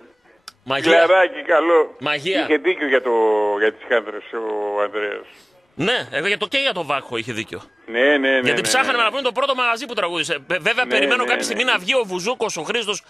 Μαγεία. Κλαράκι, καλό. Μαγεία. Είχε δίκιο για, το, για τις χάντρες ο Ανδρέας. Ναι, εγώ για το και για το Βάκχο είχε δίκιο. Ναι, ναι, ναι. Γιατί ναι, ψάχναμε ναι. να πούμε το πρώτο μαγαζί που τραγούδισε. Βε- Βέβαια, Ναι, περιμένω ναι, κάποια ναι. στιγμή να βγει ο Βουζούκος, ο Χρήστος,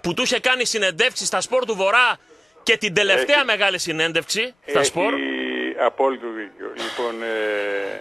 που του είχε κάνει συνεντεύξει στα σπορ του Βορρά Και την τελευταία μεγάλη συνέντευξη στα σπορ. Έχει απόλυτο δίκιο. Λοιπόν, ε,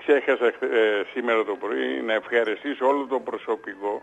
ξέχασα ε, σήμερα το πρωί να ευχαριστήσω όλο το προσωπικό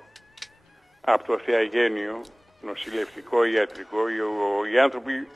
από το Θεαγένιο, νοσηλευτικό, ιατρικό, οι, οι άνθρωποι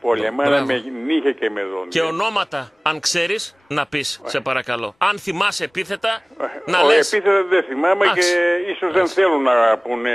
πολεμάνε Μπράβο. με νύχια και με δόντια. Και ονόματα, αν ξέρεις, να πεις, σε παρακαλώ. Αν θυμάσαι επίθετα, να Ο λες. επίθετα δεν θυμάμαι Εντάξει. και ίσως δεν θέλουν να, πούνε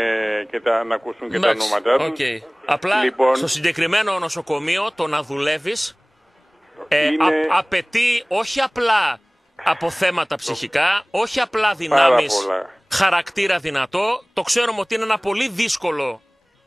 και τα, να ακούσουν και τα Εντάξει, ονόματά τους. οκ. Απλά Λοιπόν. στο συγκεκριμένο νοσοκομείο το να δουλεύεις ε, Είναι- α- απαιτεί όχι απλά από θέματα ψυχικά, όχι απλά δυνάμεις πολλά. χαρακτήρα δυνατό. Το ξέρουμε ότι είναι ένα πολύ δύσκολο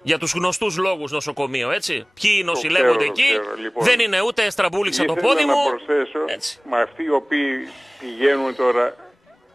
για τους γνωστούς λόγους νοσοκομείο, έτσι. Ποιοι νοσηλεύονται ξέρω, το εκεί, ξέρω. Λοιπόν, δεν είναι ούτε στραμπούληξα το Ήθελα πόδι να μου. προσθέσω, Έτσι. με αυτοί οι οποίοι πηγαίνουν τώρα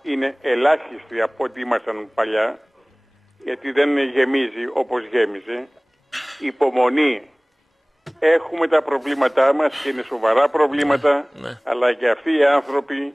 είναι ελάχιστοι από ό,τι ήμασταν παλιά, γιατί δεν γεμίζει όπως γέμιζε. Υπομονή. Έχουμε τα προβλήματά μας και είναι σοβαρά προβλήματα, ναι. αλλά και αυτοί οι άνθρωποι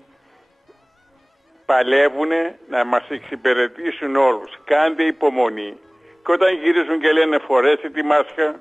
παλεύουν να μας εξυπηρετήσουν όλους. Κάντε υπομονή. Και όταν γυρίζουν και λένε φορέστε τη μάσκα,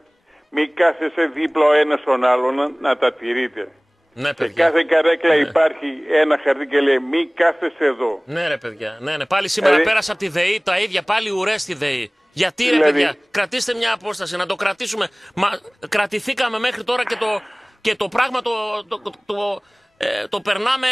μην κάθεσε δίπλα ο ένας στον άλλον να, να τα τηρείτε. Ναι, Σε παιδιά. κάθε καρέκλα υπάρχει ένα χαρτί και λέει μην κάθεσε εδώ. Ναι, ρε παιδιά. Ναι, ναι. Πάλι σήμερα Δηλαδή- πέρασα από τη ΔΕΗ τα ίδια, πάλι ουρές στη ΔΕΗ. Γιατί ρε Δηλαδή- παιδιά, κρατήστε μια απόσταση, να το κρατήσουμε. Μα κρατηθήκαμε μέχρι τώρα και το, και το πράγμα το, το, το, το, ε, το περνάμε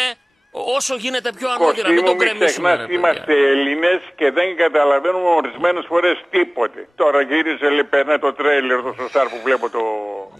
όσο γίνεται πιο ανώδυρα. Κωστή Μην μου το μην κρεμίσουμε. ξεχνάς Ρε, ότι είμαστε παιδιά. Έλληνες και δεν καταλαβαίνουμε ορισμένες φορές τίποτε. Τώρα γύριζε λέει περνάει το τρέιλερ το σοσάρ που βλέπω το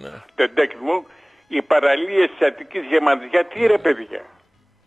Ναι. τεντέκι μου. Οι παραλίες της Αττικής γεμάτες. Γιατί ρε παιδιά;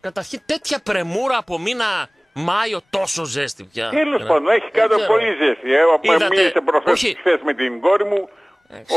Καταρχήν τέτοια πρεμούρα από μήνα Μάιο τόσο ζέστη πια. Τέλος Ναι. πάντων, έχει Δεν κάτω ξέρω. πολύ ζέστη. Ε. Μα Είδατε, μίλησε προχθές όχι. χθες με την κόρη μου.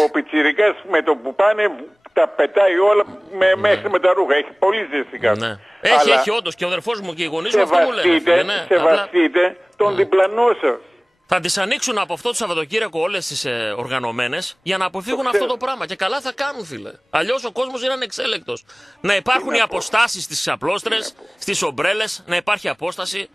Ο πιτσιρικάς με το που πάνε τα πετάει όλα με, μέχρι με τα ρούχα. Έχει πολύ ζέστη κάτω. Ναι. Έχει, Αλλά έχει όντως και ο αδερφός μου και οι γονείς μου αυτό μου λένε. σεβαστείτε, φίλε, ναι. Απλά σεβαστείτε τον διπλανό σας. θα τις ανοίξουν από αυτό το Σαββατοκύριακο όλες τις ε, οργανωμένες για να αποφύγουν Το αυτό ξέρω. το πράγμα. Και καλά θα κάνουν, φίλε. Αλλιώς ο κόσμος είναι ανεξέλεκτος. Να υπάρχουν να οι πω. αποστάσεις στις απλόστρε, στις ομπρέλες, να υπάρχει απόσταση.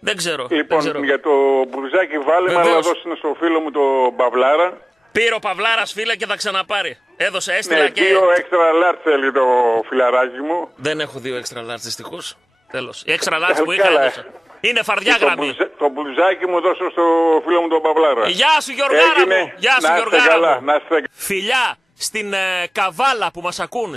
Δεν ξέρω. δεν Λοιπόν, ξέρω. για το μπουρζάκι βάλουμε, Βεβαίως. αλλά δώσουμε στο φίλο μου το Μπαβλάρα. Πήρε ο Παυλάρας, φίλε, και θα ξαναπάρει. Έδωσε, έστειλα Ναι, και. δύο έξτρα λάρτ θέλει το φιλαράκι μου. Δεν έχω δύο extra large δυστυχώς. Τέλος. Οι extra large που είχα Καλά. έδωσα. Είναι φαρδιά Και το, γραμμή. μπλουζα- το μπλουζάκι μου δώσω στο φίλο μου τον Παυλάρα. Γεια σου Γιωργάρα Έγινε. μου! Γεια σου να είστε Γιωργάρα καλά, μου! να είστε Φιλιά στην ε, Καβάλα που μας ακούν,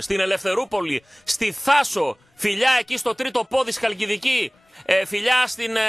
στην Ελευθερούπολη, στη Θάσο, φιλιά εκεί στο τρίτο πόδι Σκαλκιδική, ε, φιλιά στην, ε,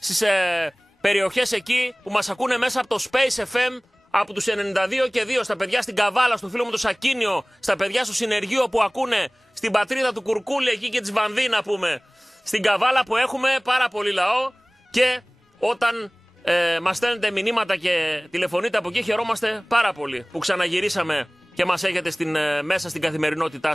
στις ε, περιοχές εκεί που μας ακούνε μέσα από το Space FM, από τους 92 και 2, στα παιδιά στην Καβάλα, στο φίλο μου το Σακίνιο, στα παιδιά στο Συνεργείο που ακούνε, στην πατρίδα του Κουρκούλη εκεί και της Βανδί να πούμε, στην Καβάλα που έχουμε πάρα πολύ λαό και όταν ε, μας στέλνετε μηνύματα και τηλεφωνείτε από εκεί χαιρόμαστε πάρα πολύ που ξαναγυρίσαμε και μας έχετε στην, ε, μέσα στην καθημερινότητά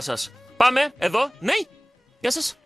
σας. Πάμε, εδώ, ναι, γεια σας.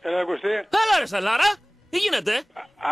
Έλα, Κωστή. Έλα ρε Σαλάρα, τι γίνεται;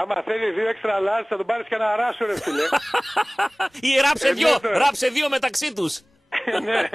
Άμα θέλεις δύο έξτρα λάρτς θα τον πάρεις και ένα ράσο ρε φίλε. Ή ράψε Ε, δυο, ναι, τώρα. ράψε δυο μεταξύ τους. ναι.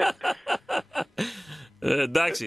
Ε, εντάξει,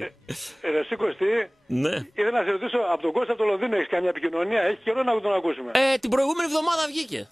Ε, Ρε εσύ Κωστή, ναι. ήθελα να σε ρωτήσω από τον Κώστα από το Λονδίνο έχεις καμιά επικοινωνία, έχεις καιρό να τον ακούσουμε; Ε, την προηγούμενη εβδομάδα βγήκε.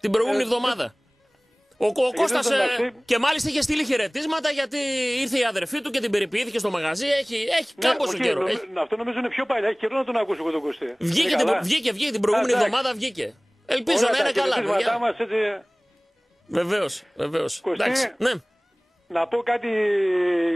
Την προηγούμενη Ε, εβδομάδα. Ο, ο Κώστας δεν ε, εντάξει. και μάλιστα είχε στείλει χαιρετίσματα γιατί ήρθε η αδερφή του και την περιποιήθηκε στο μαγαζί. Έχει, έχει Ναι, κάμποσο οκ, καιρό. νομι- Έχει- Αυτό νομίζω είναι πιο παλιά, έχει καιρό να τον ακούσω εγώ τον Κωστή. Βγήκε, Είναι την, καλά; βγήκε, βγήκε την προηγούμενη Εντάξει. εβδομάδα βγήκε. Ελπίζω Ωραία, να είναι τα καλά. χαιρετίσματά μας, έτσι, Βεβαίως, βεβαίως. Κωστή. Ναι. Να πω κάτι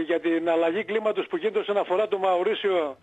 για την αλλαγή κλίματος που γίνεται όσον αφορά το Μαουρίσιο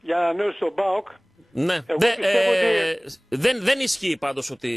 για ανανέωση στον ΠΑΟΚ. ναι. Εγώ Δε- πιστεύω ε, δεν, δεν ισχύει πάντως ότι.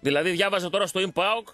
Δηλαδή, διάβαζα τώρα στο ΙΜΠΑΟΚ.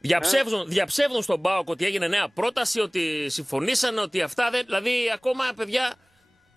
Διαψεύδουν, διαψεύδουν στον ΠΑΟΚ ότι έγινε νέα πρόταση, ότι συμφωνήσανε, ότι αυτά δεν. Δηλαδή, ακόμα παιδιά.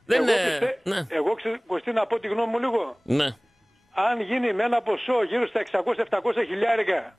Δεν εγώ, είναι. πιστε... Ναι. εγώ ξε... Κωστή, να πω τη γνώμη μου λίγο. ναι. αν γίνει με ένα ποσό γύρω στα 600-700 χιλιάρικα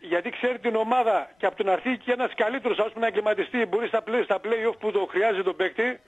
γιατί ξέρει την ομάδα και από το να έρθει και ένας καλύτερος ας πούμε να εγκληματιστεί μπορεί στα play, στα play-off που το χρειάζεται τον παίκτη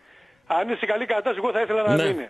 αν είναι σε καλή κατάσταση εγώ θα ήθελα να Ναι. μείνει.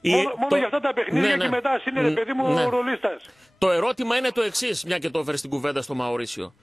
Η- Μόνο, μόνο το- για αυτά τα παιχνίδια Ναι, ναι. και μετά ας είναι ρε παιδί μου Ναι. ρολίστας. Το ερώτημα είναι το εξής, μια και το έφερες στην κουβέντα στο Μαωρίσιο.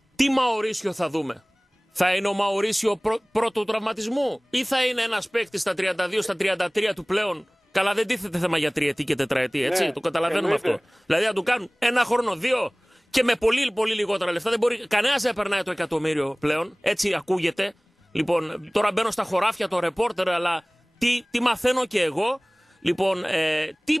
Τι Μαωρίσιο θα δούμε, Θα είναι ο Μαωρίσιο πρω, πρώτου τραυματισμού, ή θα είναι ένας παίκτη στα 32, στα 33 του πλέον; Καλά, δεν τίθεται θέμα για τριετή και τετραετή, έτσι. Ναι, το καταλαβαίνουμε εννοείται. αυτό. Δηλαδή, να του κάνουν ένα χρόνο, δύο και με πολύ, πολύ λιγότερα λεφτά. Δεν μπορεί, κανένας δεν περνάει το εκατομμύριο πλέον. Έτσι ακούγεται. Λοιπόν, τώρα μπαίνω στα χωράφια το ρεπόρτερ, αλλά τι, τι μαθαίνω και εγώ. Λοιπόν, ε, τι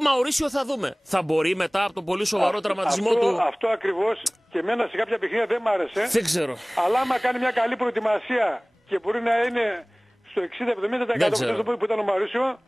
Μαουρίσιο θα δούμε; Θα μπορεί μετά από τον πολύ σοβαρό τραυματισμό αυτό, του. Αυτό ακριβώς και εμένα σε κάποια παιχνίδια δεν μ' άρεσε. Δεν ξέρω. Αλλά άμα κάνει μια καλή προετοιμασία και μπορεί να είναι στο 60-70% ξέρω. αυτός που ήταν ο Μαρίσιο,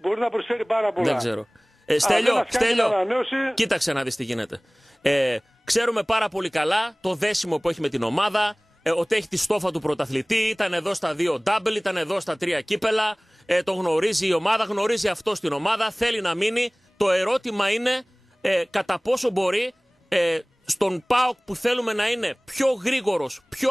μπορεί να προσφέρει πάρα πολλά. Δεν ξέρω. Ε, Αν Στέλιο, δεν μας κάνει Στέλιο, την ανανέωση, κοίταξε να δεις τι γίνεται. Ε, ξέρουμε πάρα πολύ καλά το δέσιμο που έχει με την ομάδα, ε, ότι έχει τη στόφα του πρωταθλητή, ήταν εδώ στα δύο double, ήταν εδώ στα τρία κύπελα, ε, τον γνωρίζει η ομάδα, γνωρίζει αυτό στην ομάδα, θέλει να μείνει. Το ερώτημα είναι ε, κατά πόσο μπορεί ε, στον ΠΑΟΚ που θέλουμε να είναι πιο γρήγορος, πιο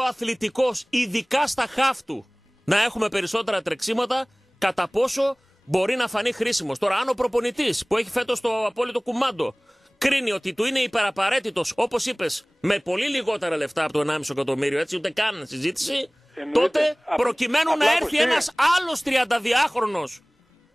αθλητικός, ειδικά στα χαφ του, να έχουμε περισσότερα τρεξίματα, κατά πόσο μπορεί να φανεί χρήσιμος. Τώρα, αν ο προπονητής που έχει φέτος το απόλυτο κουμάντο κρίνει ότι του είναι υπεραπαραίτητος, όπως είπες, με πολύ λιγότερα λεφτά από το 1,5 εκατομμύριο, έτσι ούτε καν συζήτηση, Εννοείται. τότε Απ- προκειμένου απλά να έρθει αποστεί. ένας άλλος 32χρονο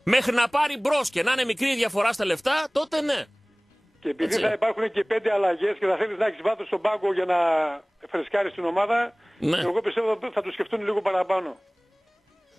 μέχρι να πάρει μπρος και να είναι μικρή η διαφορά στα λεφτά, τότε ναι. και επειδή Έτσι. θα υπάρχουν και πέντε αλλαγές και θα θέλεις να έχεις βάθος στον πάγκο για να φρεσκάρεις την ομάδα, Ναι. εγώ πιστεύω θα το σκεφτούν λίγο παραπάνω.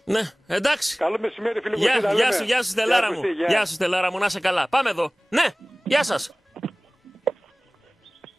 Ναι, εντάξει. Καλό μεσημέρι φίλε Γεια, Κωστή, τα γεια λέμε. σου, γεια σου, Στελάρα μου. Κωστή, γεια. Γεια σου, Στελάρα μου, να είσαι καλά. Πάμε εδώ. Ναι, γεια σας.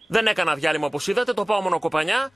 Δεν έκανα διάλειμμα όπως είδατε, το πάω μόνο κοπανιά.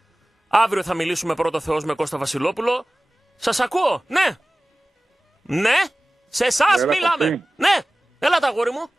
Αύριο θα μιλήσουμε πρώτο Θεός με Κώστα Βασιλόπουλο. Σας ακούω, ναι. Ναι, σε εσάς Έλα, μιλάμε. Κωστή. Ναι, έλα τα αγόρι μου.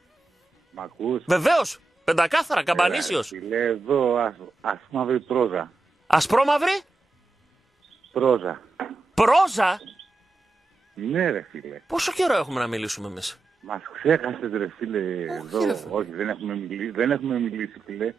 Μ' ακούς; Βεβαίως. Πεντακάθαρα, καμπανίσιος. Έλα, Φίλε, εδώ ας, ασμαύρη πρόζα. Ασπρόμαυρη, Πρόζα. πρόζα; Ναι ρε φίλε. Πόσο καιρό έχουμε να μιλήσουμε εμείς; Μας ξέχασες ρε φίλε εδώ. ρε, φίλε. Όχι, δεν έχουμε, μιλήσει, δεν έχουμε μιλήσει φίλε.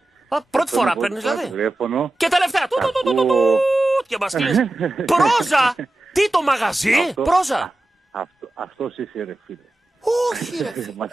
Πρώτη φορά Παίρνω παίρνεις πρώτη φορά δηλαδή. Τηλέφωνο. Και τελευταία. Του, του, του, του, του, του, Ακούω. και μας κλείσεις. Πρόζα! Τι το μαγαζί, Αυτό- πρόζα! Αυτό, αυτός είσαι ρε φίλε. Όχι, ρε φίλε. μας,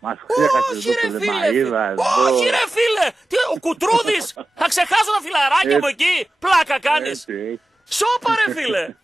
μας ξέχασες Όχι, εδώ ρε το φίλε. Λεμαΐδα εδώ. Όχι, ρε φίλε. Τι, ο Κουτρούδης. Θα ξεχάσω τα φιλαράκια μου εκεί. Πλάκα κάνεις. Έτσι, έτσι. Σώπα, ρε φίλε.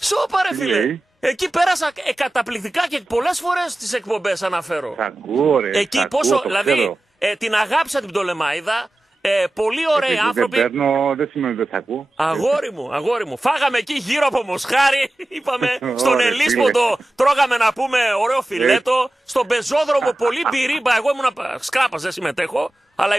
Σώπα, ρε Τι φίλε. λέει; Εκεί πέρασα ε, καταπληκτικά και πολλές φορές τις εκπομπές αναφέρω. Σ' ακούω ρε. Εκεί σ' πόσο. ακούω, το Δηλαδή, ξέρω. Ε, την αγάπησα την Πτολεμαίδα. Ε, πολύ ωραίοι Επειδή άνθρωποι. Δεν παίρνω, δεν σημαίνει ότι δεν σ' ακούω. Αγόρι μου, αγόρι μου. Φάγαμε εκεί γύρω από Μοσχάρι. Είπαμε στον Ωραία, Ελίσποντο. Τρώγαμε να πούμε ωραίο φιλέτο. Στον πεζόδρομο πολύ μπυρίμπα. Εγώ ήμουν σκράπα, δεν συμμετέχω. Αλλά η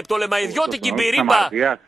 πτολεμαϊδιώτικη Σωστό, μπυρίμπα. Σαμαρτίας.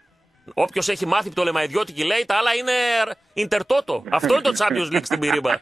Όποιος έχει μάθει πτολεμαϊδιώτικη λέει, τα άλλα είναι Ιντερτότο. Αυτό είναι το Champions League στην πυρίμπα.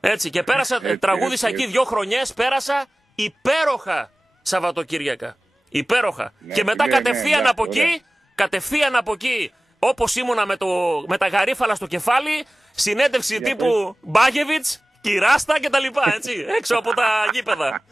Έτσι. Και πέρασα, Έτσι, τραγούδισα έτσι, εκεί δύο χρονιές. Πέρασα υπέροχα Σαββατοκύριακα. Υπέροχα. Ναι, και μετά ναι, ναι, κατευθείαν ναι, από ωραία. εκεί, κατευθείαν από εκεί, όπως ήμουνα με, το, με τα γαρίφαλα στο κεφάλι, συνέντευξη Για τύπου Μπάκεβιτ, Κυράστα κτλ. Έτσι, έξω από τα γήπεδα.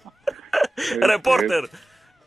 Ρεπόρτερ.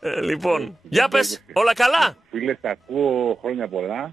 Ε, λοιπόν, για πες, όλα καλά; Φίλε, σ' ακούω χρόνια πολλά.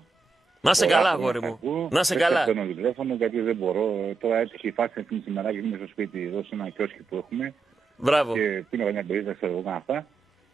Να σε Πολλά καλά, χρόνια αγόρι σ' μου. ακούω. Να σε Δεν καλά. σε παίρνω τηλέφωνο γιατί δεν μπορώ. Τώρα έτυχε η φάση εκείνη τη μέρα και είμαι στο σπίτι εδώ σε ένα κιόσκι που έχουμε Μπράβο. και πίνω μια μπερίζα, ξέρω εγώ κάνα αυτά.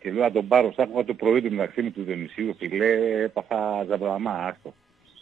Και λέω να τον πάρω, σ' άκουγα το πρωί του μεταξύ μου του Διονυσίου, φιλέ, έπαθα ζαμπραμά, άστο.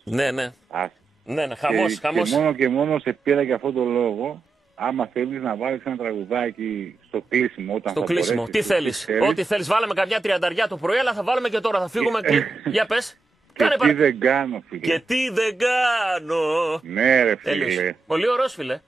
Ναι, ναι. άστο. Ναι, ναι. Χαμός, και, χαμός. και μόνο και μόνο σε πήρα για αυτόν τον λόγο, άμα θέλεις να βάλεις ένα τραγουδάκι στο κλείσιμο όταν Στο θα κλείσιμο. μπορέσεις, Τι εσύ θέλεις; ξέρεις. Ό,τι θέλεις. Βάλαμε καμιά τριανταριά το πρωί, αλλά θα βάλουμε και τώρα. Θα φύγουμε και. Για πες. Και Κάνε τι παρα... δεν κάνω, φίλε. Και τι δεν κάνω. Ναι, ρε Τέλειος. φίλε. Πολύ ωραίος, φίλε.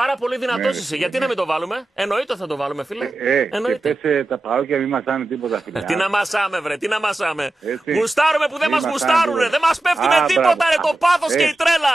Πάρα πολύ δυνατός Ναι, ρε, είσαι. φίλε, Γιατί ναι. να μην το βάλουμε; Εννοείται θα το βάλουμε, φίλε. Ε, ε, και Εννοείται. πες ε, τα παρόκια μην μασάνε τίποτα, φίλε. Τι να μασάμε, βρε, τι να μασάμε. Έτσι. Γουστάρουμε που δεν Μη μας μασάνε γουστάρουνε. τίποτα. Δεν μας πέφτει με Α, τίποτα, μπράβο. ρε, το πάθος Ε. και η τρέλα.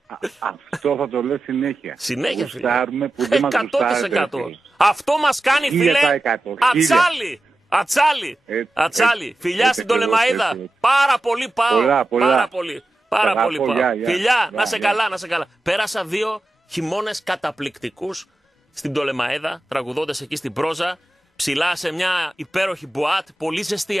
Α, Αυτό θα το λέω συνέχεια. Συνέχεια, φίλε. Γουστάρουμε που δεν μας 100%. γουστάρετε, ρε, φίλε. Αυτό μας κάνει, φίλε. 1000%. Ατσάλι. Ατσάλι. Έτσι, Ατσάλι. έτσι, Φιλιά έτσι στην Τολεμαίδα. ακριβώς, έτσι. Πάρα πολύ πάω. Πολλά, πολλά. Πάρα πολύ. Πάρα Καλά, πολύ πάω. πολλά, γεια. Φιλιά, Γεια, να σε γεια. καλά, να σε καλά. Πέρασα δύο χειμώνες καταπληκτικούς στην Τολεμαίδα, τραγουδώντας εκεί στην πρόζα. Ψηλά σε μια υπέροχη μπουάτ, πολύ ζεστοί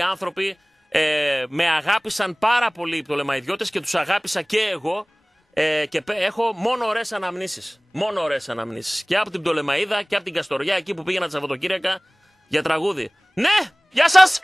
άνθρωποι. Ε, με αγάπησαν πάρα πολύ οι Πτολεμαϊδιώτες και τους αγάπησα και εγώ. Ε, και πέ- έχω μόνο ωραίες αναμνήσεις. Μόνο ωραίες αναμνήσεις. Και από την Πτολεμαίδα και από την Καστοριά, εκεί που πήγαινα τη Σαββατοκύριακα για τραγούδι. Ναι, γεια σας!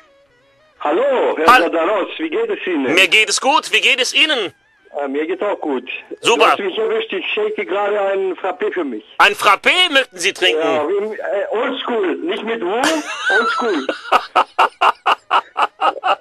Hallo, Herr Hall- Sadarot, wie geht es Ihnen? Mir geht es gut, wie geht es Ihnen? Äh, mir geht auch gut. Super. Du hast mich erwischt, ich shake gerade einen Frappé für mich. Ein Frappé möchten Sie trinken? Ja, wie, äh, oldschool, nicht mit Wu, oldschool.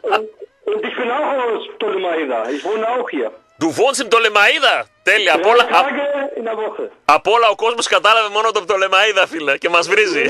und, und ich bin auch aus Ptolemaiда. Ich wohne auch hier. Du wohnst στην Πτολεμαίδα. Τέλεια. Από όλα, Drei α- Tage in der Woche. από όλα ο κόσμος κατάλαβε μόνο το Πτολεμαίδα, φίλε. Και μας βρίζει.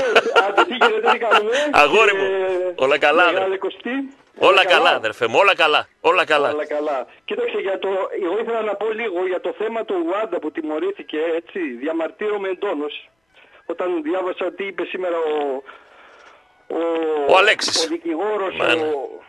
Άντε, τι γίνεται, τι κάνουμε. Αγόρι μου. Ε, Όλα καλά, Μεγάλε αδερφέ. Κωστή. Όλα καλά, αδερφέ μου. Όλα καλά. Όλα καλά. Όλα καλά. Κοίταξε, για το, εγώ ήθελα να πω λίγο για το θέμα του Ουάντα που τιμωρήθηκε, έτσι, διαμαρτύρομαι εντόνως. Όταν διάβασα τι είπε σήμερα ο... Ο, Ο Αλέξης. Ο δικηγόρος, Ναι, ναι. ο,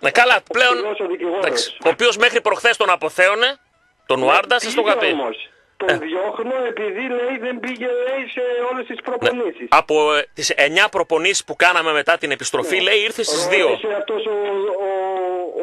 Ναι, καλά, πλέον. ψηλός ο δικηγόρος. Εντάξει, ο οποίος μέχρι προχθές τον αποθέωνε, τον Ουάρντα, σας το είχα Πήγε πει. όμως; Τον διώχνω επειδή λέει δεν πήγε λέει, σε όλες τις προπονήσεις. Από ε, τις 9 προπονήσεις που κάναμε μετά την επιστροφή, λέει ήρθε στις 2. Ρώτησε αυτός ο, ο,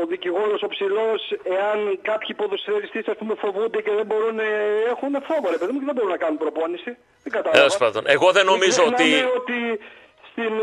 ο δικηγόρος ο ψηλός εάν κάποιοι ποδοσφαιριστές ας πούμε φοβούνται και δεν μπορούν να έχουν φόβο ρε παιδί μου και δεν μπορούν να κάνουν προπόνηση. Δεν κατάλαβα. Τέλος πάντων. Εγώ δεν νομίζω Μην ξεχνάμε ότι. ότι στην,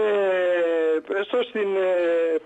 ε, στο, στην ε,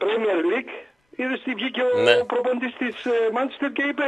Premier League είδες τι βγήκε ο Ναι. προπονητής της ε, Manchester και είπε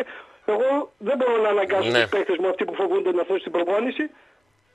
εγώ δεν μπορώ να αναγκάσω Ναι. τους παίκτες μου αυτοί που φοβούνται να έρθουν στην προπόνηση.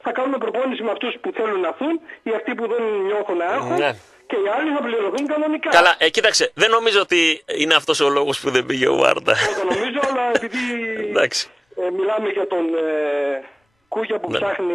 Θα κάνουμε προπόνηση με αυτούς που θέλουν να έρθουν ή αυτοί που δεν νιώθουν να έρχουν Ναι. και οι άλλοι θα πληρωθούν κανονικά. Καλά, ε, κοίταξε, δεν νομίζω ότι είναι αυτός ο λόγος που δεν πήγε ο Ουάρντα. Το νομίζω, αλλά επειδή Εντάξει. ε, μιλάμε για τον ε, Κούγια που Ναι. ψάχνει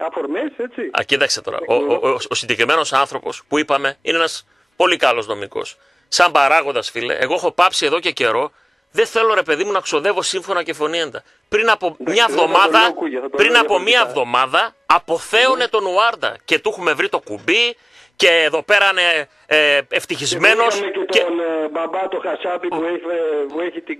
αφορμές, έτσι. Α, κοίταξε τώρα. Ο, ο, ο, ο συγκεκριμένος άνθρωπος που είπαμε είναι ένας πολύ καλός νομικός. Σαν παράγοντας, φίλε, εγώ έχω πάψει εδώ και καιρό. Δεν θέλω ρε παιδί μου να ξοδεύω σύμφωνα και φωνήεντα. Πριν από μια δεν θα το εβδομάδα, λέω, Κούγια, θα το πριν λέω από μια διαφορετικά. εβδομάδα, αποθέωνε τον Ουάρντα και του έχουμε βρει το κουμπί και εδώ πέρα είναι ε, ευτυχισμένος. Είχαμε και Και... τον ε, μπαμπά το Χασάπη που έχει, ε, που έχει την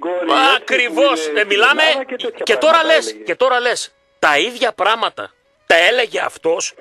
κόρη. έτσι, Ακριβώς. που είναι Ε, μιλάμε στην Ελλάδα και, τέτοια και τώρα πράγματα λες. έλεγε. Και τώρα λες. Τα ίδια πράγματα τα έλεγε αυτός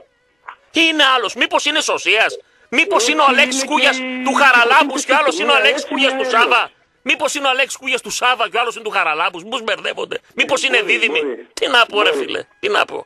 ή είναι άλλος. Μήπως είναι σωσίας. Μήπως Όχι, είναι ο Αλέξης είναι Κούγιας και η- του η Χαραλάμπους υποκριτική και άλλος είναι ο ναι, Αλέξης έτσι Κούγιας είναι του έλεγε. Σάβα; Μήπως είναι ο Αλέξης Κούγια του Σάβα και ο άλλος είναι του Χαραλάμπους. Μήπως μπερδεύονται. Μήπως είναι μπορεί, δίδυμοι. μπορεί. Τι να πω, ρε Μπορεί. φίλε. Τι να πω.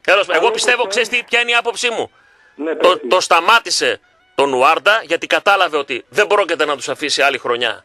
Τέλος, εγώ όπως πιστεύω, το- ξέρεις ποια είναι η άποψή μου. Ναι, Το, πες μου. το σταμάτησε τον Ουάρντα γιατί κατάλαβε ότι δεν πρόκειται να τους αφήσει άλλη χρονιά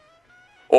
ο,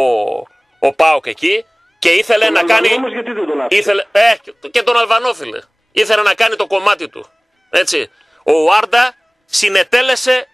ο Πάοκ εκεί και ήθελε Τον να Αλβανό κάνει. όμως γιατί δεν τον άφησε; Ήθελε, ε, και τον Αλβανόφιλε. Ήθελε να κάνει το κομμάτι του. Έτσι. Ο Ουάρντα συνετέλεσε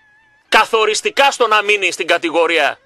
καθοριστικά στο να μείνει στην κατηγορία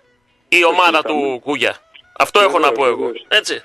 η ομάδα του Κούγια. Αυτό έχω να πω εγώ. βεβαίως. Έτσι.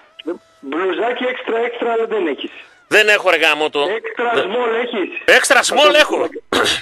Μπλουζάκι έξτρα έξτρα αλλά δεν έχεις. Δεν έχω ρε γάμο το. Έξτρα small έχεις. Έξτρα Θα small το- έχω.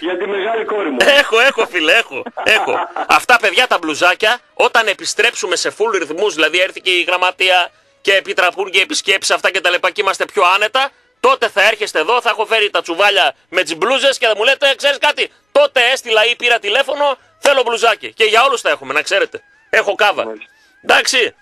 Για τη μεγάλη κόρη μου. Έχω, έχω φίλε, έχω. έχω. Αυτά παιδιά τα μπλουζάκια, όταν επιστρέψουμε σε full ρυθμούς, δηλαδή έρθει και η γραμματεία και επιτραπούν και επισκέψεις αυτά και τα λοιπά και είμαστε πιο άνετα, τότε θα έρχεστε εδώ, θα έχω φέρει τα τσουβάλια με τις μπλούζες και θα μου λέτε, ξέρεις κάτι, τότε έστειλα ή πήρα τηλέφωνο, θέλω μπλουζάκι. Και για όλους τα έχουμε, να ξέρετε. Έχω κάβα. Μάλιστα. Εντάξει,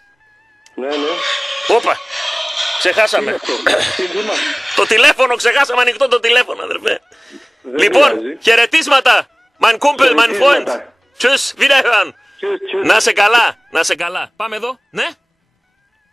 Ναι, ναι. όπα, ξεχάσαμε. Αυτό; Τι βήμα. το τηλέφωνο, ξεχάσαμε ανοιχτό το τηλέφωνο, αδερφέ. Δεν Λοιπόν, πειράζει. χαιρετίσματα. Mein Kumpel, mein Freund. Χαιρετίσματα. Tschüss, wiederhören. Τσους, τσους. Να σε καλά, να σε καλά. Πάμε εδώ, ναι.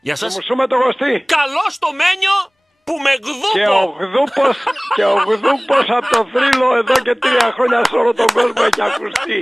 Γεια σας. Μουσούμε το γοστί. Καλό στο μένιο που με Και ο γδούπος. Γδούπος, και ο Γδούπος από το θρύλο εδώ και τρία χρόνια σε όλο τον κόσμο έχει ακουστεί.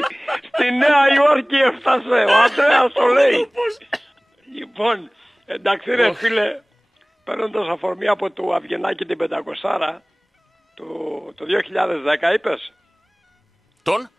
Στη Νέα Υόρκη έφτασε, ο Αντρέας το λέει. Λοιπόν, εντάξει ρε φίλε, παίρνοντας αφορμή από του Αυγενάκη την 500 το, το 2010 είπες. Τον;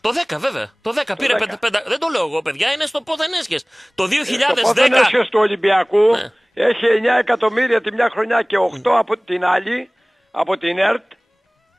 Το 10 βέβαια. Το 10 πήρε 10. πέντε, πέντε, Δεν το λέω εγώ παιδιά, είναι στο πόθεν έσχες. Το 2010. Το πόθεν έσχες του Ολυμπιακού Ναι. Έχει 9 εκατομμύρια τη μια χρονιά και 8 από την άλλη, από την ΕΡΤ,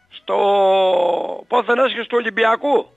στο πόθεν έσχες του Ολυμπιακού.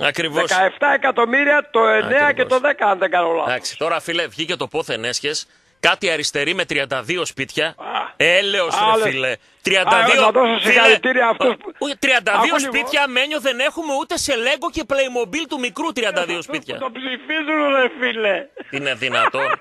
Ακριβώς. 17 εκατομμύρια το 9 και Ακριβώς. το 10 αν δεν κάνω λάθος. Εντάξει, τώρα φίλε βγήκε το πόθεν έσχες. Κάτι αριστερή με 32 σπίτια. Α. Έλεος Άλλες. ρε φίλε. 32. Α, να δώσω φίλε, συγχαρητήρια αυτούς που- Όχι, 32 Άκου λίγο. σπίτια μένιο δεν έχουμε ούτε σε Lego και Playmobil του μικρού 32 σπίτια. Το ψηφίζουν ρε φίλε. Είναι δυνατόν.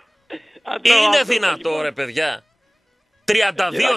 Αν το Είναι άνθρωπο, δυνατό λοιπόν. ρε παιδιά. 32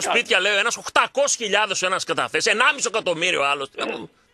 σπίτια λέω ένας, 800.000 ο ένας καταθέσεις, 1,5 εκατομμύριο ο άλλος.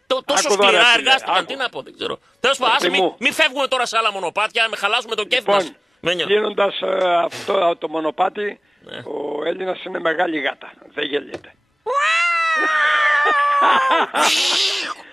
Το, τόσο Άκου τώρα, σκληρά φίλε, εργάστηκαν, άκου. τι να πω, δεν ξέρω. Τέλος πάντων, άσε, Παιδί μην μου. μη φεύγουμε τώρα σε άλλα μονοπάτια, με χαλάσουμε το κέφι μας. Λοιπόν, Μένιο. γίνοντας ε, αυτό το μονοπάτι, Ναι. ο Έλληνας είναι μεγάλη γάτα. Δεν γελιέται.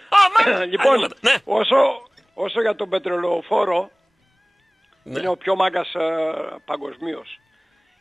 Άμα! λοιπόν, Άμα, ναι, όσο, όσο για τον πετρελαιοφόρο, ναι. είναι ο πιο μάγκας ε, παγκοσμίως.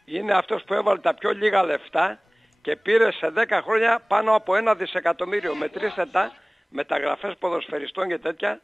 Είναι αυτός που έβαλε τα πιο λίγα λεφτά και πήρε σε 10 χρόνια πάνω από ένα δισεκατομμύριο. Μετρήστε τα μεταγραφές ποδοσφαιριστών και τέτοια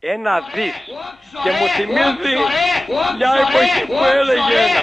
ένα δις και μου θυμίζει μια εποχή που έλεγε ένα.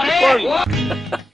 Λοιπόν,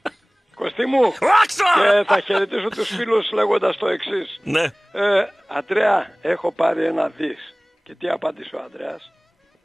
Κωστή μου, και θα χαιρετήσω τους φίλους λέγοντας το εξής. Ναι. Ε, Αντρέα, έχω πάρει ένα δις. Και τι απάντησε ο Ανδρέας.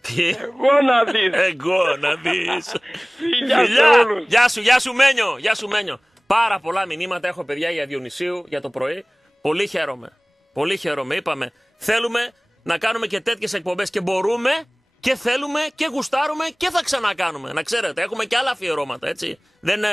Τι; Εγώ να δεις. Εγώ να δεις. Φιλιά σε όλους. Γεια σου, γεια σου Μένιο, γεια σου Μένιο. Πάρα πολλά μηνύματα έχω παιδιά για Διονυσίου για το πρωί. Πολύ χαίρομαι. Πολύ χαίρομαι. Είπαμε, θέλουμε να κάνουμε και τέτοιες εκπομπές και μπορούμε και θέλουμε και γουστάρουμε και θα ξανακάνουμε. Να ξέρετε, έχουμε και άλλα αφιερώματα, έτσι. Δεν,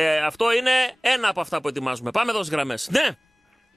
ε, ε, αυτό είναι ένα από αυτά που ετοιμάζουμε. Πάμε εδώ στις γραμμές. Ναι.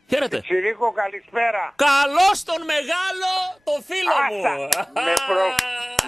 Χαίρετε. Τσιρίκο, καλησπέρα. Καλώς τον μεγάλο, το φίλο μου. με, προ...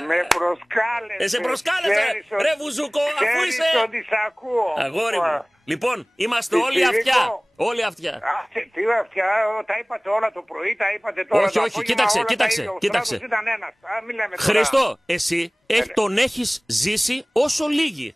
με προσκάλεσε. Ε, σε προσκάλεσε. Ξέρεις ότι- Ρε Βουζούκο, αφού ξέρεις είσαι. ότι σ' ακούω. Αγόρι μου. Λοιπόν, είμαστε Τι όλοι Τσιρίκο. αυτιά. Όλοι αυτιά. Άσε, τι αυτιά, τα είπατε όλα το πρωί, τα είπατε τώρα. Όχι, το όχι, απόγευμα, κοίταξε, όλα τα κοίταξε, ίδια. Ο κοίταξε. Στράτος ήταν ένας. Α, μην λέμε τώρα. Χριστό, εσύ Ε, έχ- τον έχεις ζήσει όσο λίγοι.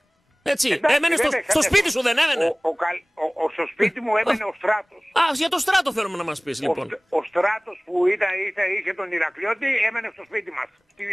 Έτσι, Εντάξει, έμενε δεν στο, έχανε. στο σπίτι σου, δεν έμενε; Ο, ο, καλ- ο, ο, στο σπίτι μου έμενε ο Στράτος. Α, για το στράτο θέλουμε να μας πεις, Ο, λοιπόν. Στ- ο Στράτος που ήταν, είχε, είχε τον Ηρακλειώτη έμενε στο σπίτι μας, στη,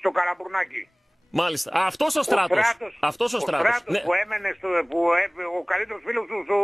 στο Καραμπουρνάκι. Μάλιστα. Α, αυτός ο στράτος. Στράτος- Αυτός ο στράτος. Στράτος Ναι. που έμενε στο, που, έ- ο καλύτερος φίλος του, του,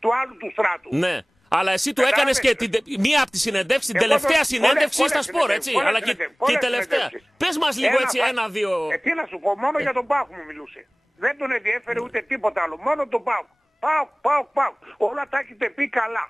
του άλλου του Στράτου. Ναι. Αλλά εσύ του Κατάλαβες; έκανες και την, τε- μία από τις συνεντεύξεις, την Εγώ τελευταία τον- συνέντευξη πολλές- στα πολλές σπορ, συνεντεύξεις, έτσι. πολλές Αλλά και, συνεντεύξεις, και η πολλές τελευταία. συνεντεύξεις. Πες μας λίγο Ένα έτσι φα- ένα-δύο. Ε, τι να σου πω, μόνο για τον Πάουκ μου μιλούσε. Δεν τον ενδιέφερε ούτε τίποτα άλλο, μόνο τον Πάουκ. Πάουκ, Πάουκ, Πάουκ. Όλα τα έχετε πει καλά.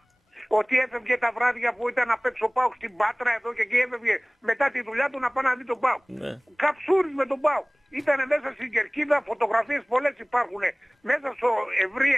Ότι έφευγε τα βράδια που ήταν να παίξει ο Πάουκ στην Πάτρα εδώ και εκεί έφευγε μετά τη δουλειά του να πάει να δει τον Πάουκ. Ναι. Καψούρης με τον Πάουκ. Ήταν μέσα στην κερκίδα, φωτογραφίες πολλές υπάρχουν. Μέσα στο ευρύ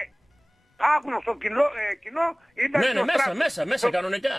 άγνωστο κοινό, ε, κοινό ήταν Ναι, και ναι, ο μέσα, Στράτος. μέσα, μέσα Το- κανονικά.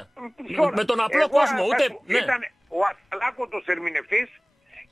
Sorry. Με τον απλό Εγώ, κόσμο, θα ούτε. σου- Ναι. Ήταν ο Ασφαλάκωτος ερμηνευτής,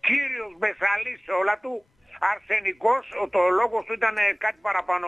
κύριος Μπεσαλής σε όλα του, αρσενικός, ο, το λόγος του ήταν ε, κάτι παραπάνω.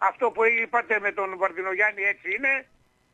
Αυτό που είπατε με τον Βαρδινογιάννη έτσι είναι.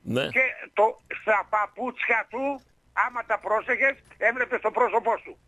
Ναι. Και το, στα παπούτσια του, άμα τα πρόσεχες, έβλεπες το πρόσωπό του.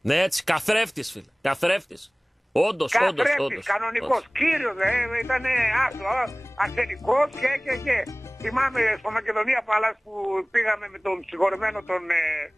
Ναι, έτσι, καθρέφτης, φίλε. Καθρέφτης. Όντως, όντως, Καθρέφτης, όντως. κανονικός, κύριος, ε, ήταν άστο, αρσενικός και, και, και. Θυμάμαι στο Μακεδονία Παλάς που πήγαμε με τον συγχωρεμένο τον ε,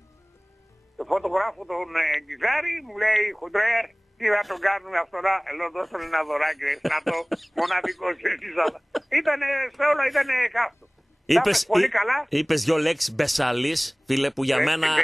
τον φωτογράφο τον ε, Γκυζάρη, μου λέει χοντρέ, τι θα τον κάνουμε αυτό να, λέω δώστε του ένα δωράκι, ρε, να το μοναδικό εσείς όλα. Ήτανε, σε όλα ήτανε κάστο. Είπες, Είπες, πολύ εί- καλά. είπες δυο λέξεις μπεσαλής, φίλε, που για Ε, μένα... ε,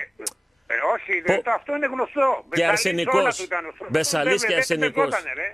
ε, όχι, δεν- το, αυτό είναι γνωστό. Μπεσαλής αρσενικός. όλα του ήταν. Μπεσαλής Δεν- και δεν αρσενικός. πεζότανε, ρε.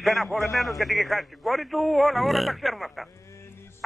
Στεναχωρεμένος γιατί είχε χάσει την κόρη του, όλα, όλα Ναι. τα ξέρουμε αυτά.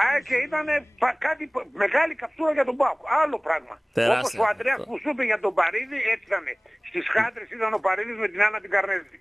Α, και ήταν κάτι π- μεγάλη καψούρα για τον Πάουκ. Άλλο πράγμα. Τεράστια. Όπως ο Αντρέας που σου είπε για τον Παρίδη, έτσι ήταν. Στις χάντρες ήταν ο Παρίδης με την Άννα την Καρνέζη.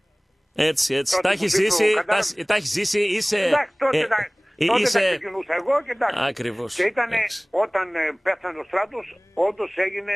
Έτσι, έτσι. Τότε Τα που έχεις πήγε ο- ζήσει, τα, κατάλαβες. τα έχεις ζήσει, είσαι... Εντάξει, τότε, ε, τα, ε, τότε είσαι... τα ξεκινούσα εγώ και εντάξει. Ακριβώς. Και ήταν Έτσι. όταν ε, πέθανε ο στράτος, όντως έγινε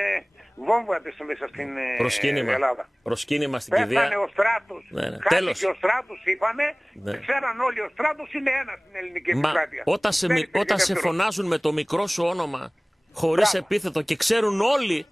βόμβα της μέσα στην ε, Προσκύνημα. Ελλάδα. Προσκύνημα στην Πέθανε κηδεία. ο στράτος. Ναι, ναι. Κάτι Τέλος. και ο στράτος είπαμε. Ναι. Ξέραν όλοι ο στράτος είναι ένας στην ελληνική Μα επικράτεια. όταν σε, Δεν μι- υπήρχε όταν σε δεύτερος. φωνάζουν με το μικρό σου όνομα, χωρίς Μπράβο. επίθετο και ξέρουν όλοι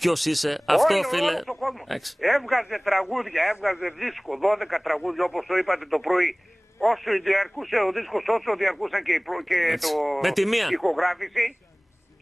ποιος είσαι, αυτό Όλο- φίλε... όλος ο κόσμος. Εντάξει. Έβγαζε τραγούδια, έβγαζε δίσκο, 12 τραγούδια όπως το είπατε το πρωί. Όσο διαρκούσε ο δίσκος, όσο διαρκούσαν και, η προ- και Έτσι. το Με τη μία. ηχογράφηση.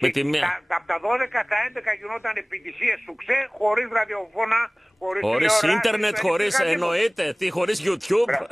Με Και τη μία. Τα, από τα 12, τα 11 γινόταν επιτυχίες του ξέ, χωρίς ραδιοφώνα, χωρίς, Χωρίς τηλεοράση, ίντερνετ, δεν χωρίς υπήρχαν τίποτα. εννοείται, τι, χωρίς YouTube. Μπράβο.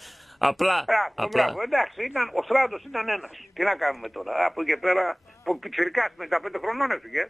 απλά, Μπράβο, απλά. μπράβο. Εντάξει, ήταν, ο Στράτος ήταν ένας. Τι να κάνουμε τώρα. Από εκεί πέρα, που πιτσιρικάς με τα 5 χρονών έφυγε.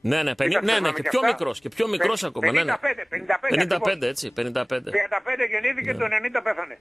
Ναι, ναι, πενι- Ήταν ναι, ναι, θυμάμαι και και πιο αυτά. μικρός, και πιο μικρός Πεν- ακόμα, ναι, ναι. 55, 55, 55, έτσι, 55. 35 γεννήθηκε, Ναι. το 90 πέθανε.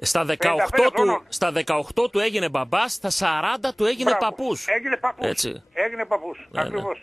Στα 18, 55 του, χρόνων. στα 18 του έγινε μπαμπάς, στα 40 του έγινε Μπράβο. παππούς. Έγινε παππούς. Έτσι. Έγινε παππούς. Ναι, ναι. Ακριβώς.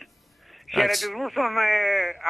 Χαιρετισμούς στον ε,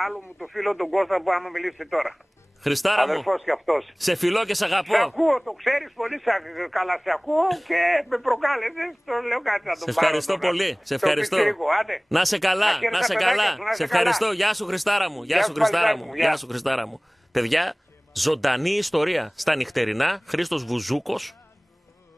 άλλο μου το φίλο τον Κώστα που άμα μιλήσετε τώρα. Χριστάρα μου, Αδερφός και αυτός. σε φιλώ και σε Σε αγαπώ. ακούω, το ξέρεις πολύ σα- καλά σε ακούω και με προκάλεσες, το λέω κάτι να το Σε πάρω ευχαριστώ τώρα. πολύ. Σε Το ευχαριστώ. πιτσιρίκο, άντε. Να σε καλά, Να χαίρεσαι να σε τα παιδάκια καλά. σου, να Σε είσαι ευχαριστώ. καλά. Γεια σου Χριστάρα μου. Γεια Γεια σου σου, Χριστάρα παλικάρι μου. μου. Γεια Γεια. σου Χριστάρα μου. Παιδιά, ζωντανή ιστορία στα νυχτερινά. Χρήστος Βουζούκος.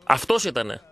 Αυτός ήτανε.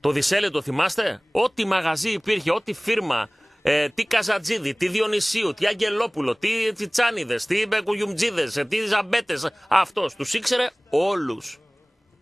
Το Δισέλη το θυμάστε; Ό,τι μαγαζί υπήρχε, ό,τι φίρμα. Ε, τι Καζατζίδη, τι Διονυσίου, τι Αγγελόπουλο, τι Τσιτσάνιδες, τι Μπεκουγιουμτζίδες, τι Ζαμπέτες. Αυτός τους ήξερε όλους.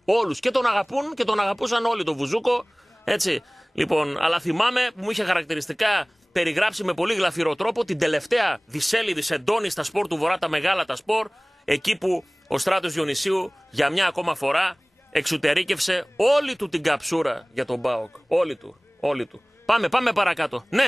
Όλους. Και τον αγαπούν και τον αγαπούσαν όλοι. Το Βουζούκο, έτσι. Λοιπόν, αλλά θυμάμαι που μου είχε χαρακτηριστικά περιγράψει με πολύ γλαφυρό τρόπο την τελευταία δισέλιδη σεντόνι στα σπορ του Βορρά, τα μεγάλα τα σπορ, εκεί που ο Στράτος Διονυσίου για μια ακόμα φορά εξουτερήκευσε όλη του την καψούρα για τον Μπάοκ. Όλη του, όλη του. Πάμε, πάμε παρακάτω. Ναι,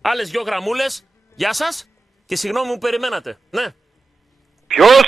άλλες δυο γραμμούλες. Γεια σας και συγγνώμη μου περιμένατε. Ναι. Ποιος;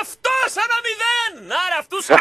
Αυτός ένα μηδέν! Άρα αυτούς τους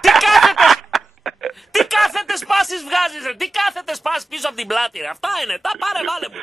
Τι κάθετες, τι κάθετες σπάσει βγάζεις, ρε; Τι κάθετες σπάσει πίσω από την πλάτη, ρε; Αυτά είναι. Τα πάρε, βάλε μου.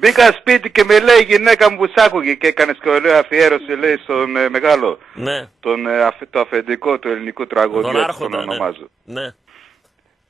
Μπήκα σπίτι και με λέει η γυναίκα μου που σ' άκουγε και έκανες και ωραίο αφιέρωση λέει στον ε, μεγάλο. Ναι. Τον, ε, αφ- το αφεντικό του ελληνικού τραγουδιού, Τον έτσι Άρχοντα, τον ναι. ονομάζω. Ναι.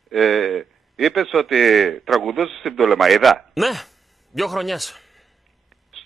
Ε, είπες ότι τραγουδούσες στην Πτολεμαϊδά, Ναι. Δυο χρονιές.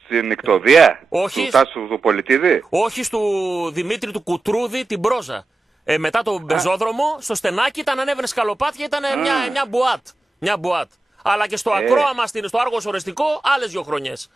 στην Νικτοδία, Όχι. του Τάσου του Πολιτίδη; Όχι στο Δημήτρη του Κουτρούδη την Πρόζα. Ε, μετά τον πεζόδρομο, στο στενάκι ήταν ανέβαινες σκαλοπάτια, ήταν μια, μια μπουάτ. Μια μπουάτ. Αλλά και στο Ε. ακρόαμα, στην, στο Άργος Ορεστικό, άλλες δύο χρονιές.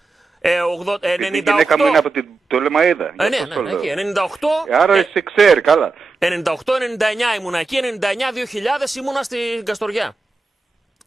Ε, 80, ε, 98. Η γυναίκα μου είναι από την Πτολεμαϊδά. Ε, γι' ναι, αυτό ναι, το ναι, λέω. εκεί, 98. Ε, Άρα ε, εσύ ξέρει, καλά. 98-99 ήμουνα εκεί, 99-2000 ήμουνα στην Καστοριά.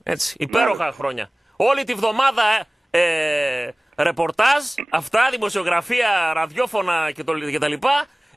Έτσι, υπέροχα χρόνια. Όλη τη βδομάδα ε, ε, ρεπορτάζ, αυτά, δημοσιογραφία, ραδιόφωνα και,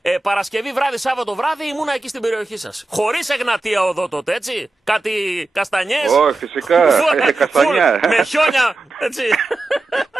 το, και τα λοιπά. Ε, Παρασκευή βράδυ, Σάββατο βράδυ ήμουνα εκεί στην περιοχή σας. Χωρίς εγνατία οδό τότε, έτσι. Κάτι καστανιές. Ω, φυσικά. Ε, καστανιά. με χιόνια, έτσι.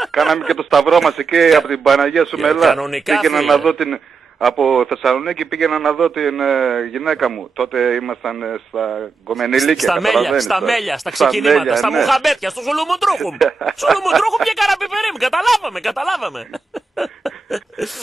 Κάναμε και το σταυρό μας εκεί από την Παναγία σου Μελά. κανονικά, Πήγαινα φίλε. να δω την... Από Θεσσαλονίκη πήγαινα να δω την ε, γυναίκα μου. Τότε ήμασταν ε, στα γκομενιλίκια. Στα μέλια, καταλαβαίνεις, στα ε. μέλια, στα ξεκινήματα, μέλια, στα ναι. μουχαμπέτια, στο Σολομοντρόχουμ. Σολομοντρόχουμ και καραπιπερίμ, καταλάβαμε, καταλάβαμε.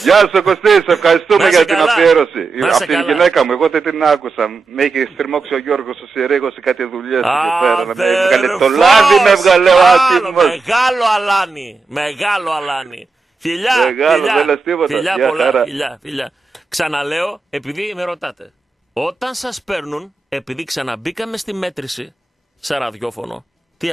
Γεια σου Κωστή, σε ευχαριστούμε Να είσαι για την καλά. αφιέρωση. Να είσαι Από την καλά. γυναίκα μου, εγώ δεν την άκουσα. Με είχε στριμώξει ο Γιώργος ο Συρίγος σε κάτι δουλειές εκεί πέρα. Να με έβγαλε το Αδερφός, λάδι με έβγαλε ο άλλο, άτιμος. Μεγάλο αλάνι, μεγάλο αλάνι. Φιλιά, Μεγάλο, φιλιά, δεν λες τίποτα. φιλιά Γεια πολλά, χαρά. φιλιά, φιλιά. Ξαναλέω, επειδή με ρωτάτε. Όταν σας παίρνουν, επειδή ξαναμπήκαμε στη μέτρηση σε ραδιόφωνο, τι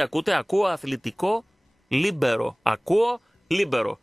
ακούτε, ακούω αθλητικό λίμπερο. Ακούω λίμπερο.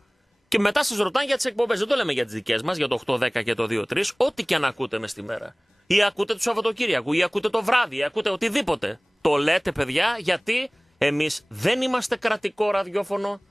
Και μετά σας ρωτάνε για τις εκπομπές. Δεν το λέμε για τις δικές μας, για το 8-10 και το 2-3. Ό,τι και αν ακούτε μες στη μέρα. Ή ακούτε το Σαββατοκύριακο, ή ακούτε το βράδυ, ή ακούτε οτιδήποτε. Το λέτε, παιδιά, γιατί εμείς δεν είμαστε κρατικό ραδιόφωνο.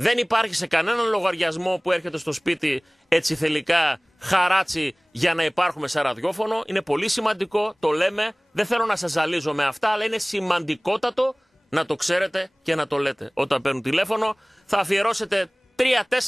Δεν υπάρχει σε κανέναν λογαριασμό που έρχεται στο σπίτι έτσι θελικά χαράτσι για να υπάρχουμε σε ραδιόφωνο. Είναι πολύ σημαντικό, το λέμε. Δεν θέλω να σας ζαλίζω με αυτά, αλλά είναι σημαντικότατο να το ξέρετε και να το λέτε. Όταν παίρνουν τηλέφωνο θα αφιερώσετε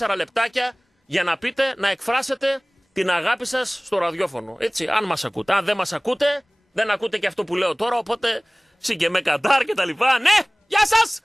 3-4 λεπτάκια για να πείτε, να εκφράσετε την αγάπη σας στο ραδιόφωνο. Έτσι, αν μας ακούτε. Αν δεν μας ακούτε, δεν ακούτε και αυτό που λέω τώρα, οπότε σήκε με καντάρ και τα λοιπά. Ναι, γεια σας!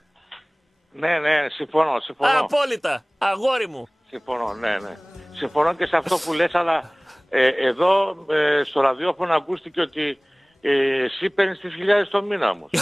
Ναι, ναι, συμφωνώ, συμφωνώ. Απόλυτα, αγόρι μου. Συμφωνώ, ναι, ναι. Συμφωνώ και σε αυτό που λες, αλλά ε, εδώ ε, στο ραδιόφωνο ακούστηκε ότι ε, εσύ παίρνεις τις χιλιάδες το μήνα όμως.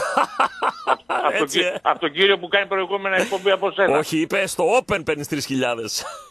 από, από, τον, Έτσι, κυ- ε. από τον κύριο που κάνει προηγούμενα εκπομπή από σένα. Όχι, είπε στο Open παίρνεις 3.000.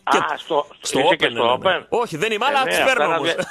Α, στο, στο είσαι Open, και στο ναι, ναι. Open. Όχι, δεν είμαι, Ε, αλλά ναι, τις αυτά παίρνω να όμως. δια-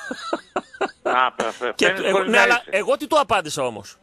Α, παι- παι- Και, παίρνεις εγώ, χωρίς ναι, να αλλά είσαι. εγώ τι του απάντησα όμως.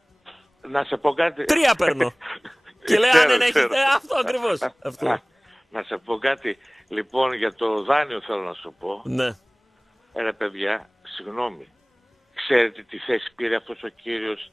Να σε πω κάτι. Τρία παίρνω. και λέει, αν Ξέρω, δεν έχει. ξέρω. Ε, αυτό ακριβώς. Αυτό. Να, να σε πω κάτι. Λοιπόν, για το δάνειο θέλω να σου πω. Ναι. Ε, ρε παιδιά, συγγνώμη. Ξέρετε τι θέση πήρε αυτός ο κύριος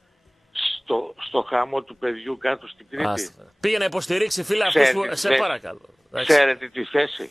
στο, στο χάμο του παιδιού κάτω στην Κρήτη; Άστα. Πήγε να υποστηρίξει φίλε αυτούς Ξέρετε που. τι Σε θέση- παρακαλώ. Εντάξει. Ξέρετε τη θέση;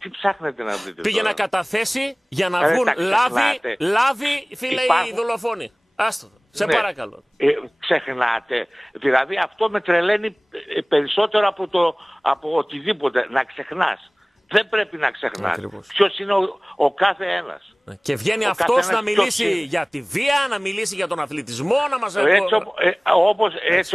Τι ψάχνετε να βρείτε Πήγε τώρα; να καταθέσει για να Ε, βγουν τα λάδι, ξεχνάτε. λάδι, φίλε, οι Υπάρχουν- δολοφόνοι. Άστο. Σε Ναι. παρακαλώ. Ε, ξεχνάτε. Δηλαδή αυτό με τρελαίνει ε, περισσότερο από, το, από οτιδήποτε. Να ξεχνάς. Δεν πρέπει να ξεχνάς. Ακριβώς. Ποιος είναι ο, ο κάθε ένας. Και βγαίνει Ο αυτός καθένας να ποιος μιλήσει είναι. για τη βία, να μιλήσει για τον αθλητισμό, να μας Έτσι, οπ- ε, όπως, έτσι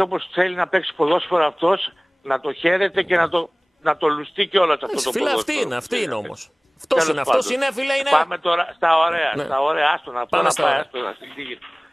όπως θέλει να παίξει ποδόσφαιρο αυτός, να το χαίρεται και να το, να το λουστεί κιόλας αυτός το Φίλε, ποδόσφαιρο. αυτή είναι, αυτή είναι όμως. Αυτός Τέλος είναι, αυτός πάντων. είναι, φίλε, είναι. Πάμε τώρα στα ωραία, Ναι. στα ωραία, άστο να πω Πάμε να στα πάει, ωραία.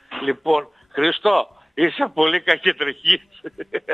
Άστο να συνεχίσει. Λοιπόν, Χριστό, είσαι πολύ κακεντρική.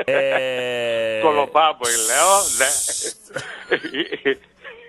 Ε, Κολοπάμπο, λέω, ναι.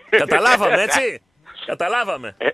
Καταλάβαμε, έτσι. Καταλάβαμε. Ε,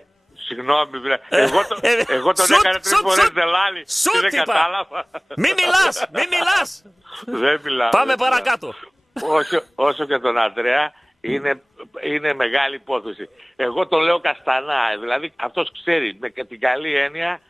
Συγγνώμη, βρε. εγώ, το, ε, εγώ τον σουτ, έκανα τρεις σουτ, φορές σουτ. δελάλη. Σουτ, Δεν είπα. κατάλαβα. Μη μιλάς, μη μιλάς. Δεν μιλάω. Πάμε δεν μιλάω. παρακάτω. όσο, όσο και τον Αντρέα είναι, είναι μεγάλη υπόθεση. Εγώ τον λέω καστανά, δηλαδή αυτός ξέρει με την καλή έννοια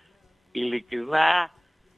ειλικρινά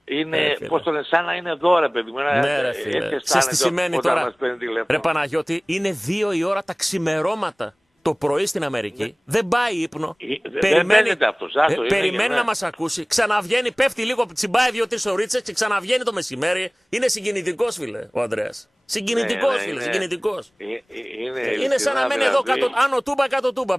είναι, Ε, φίλε. πώς το λένε, σαν να είναι εδώ ρε παιδί μου. Ένα- Ναι, ρε έτσι φίλε. αισθάνεται Ξέρεις τι σημαίνει όταν τώρα. μας παίρνει τηλέφωνο. Ρε Παναγιώτη, είναι δύο η ώρα τα ξημερώματα το πρωί στην Αμερική. Δεν πάει ύπνο. Ναι. δεν μπαίνεται αυτός, άστο, Ε, είναι περιμένει για να μένα. μας ακούσει. Ξαναβγαίνει, πέφτει λίγο, τσιμπάει δύο-τρεις ωρίτσε και ξαναβγαίνει το μεσημέρι. Είναι συγκινητικός, φίλε, ο Ανδρέας. Συγκινητικό, Ναι, ναι, φίλε, είναι- συγκινητικό. Ε, ε, Είναι, Είναι σαν να ειλικρινά, μένει εδώ δηλαδή, κάτω, άνω τούμπα, κάτω τούμπα.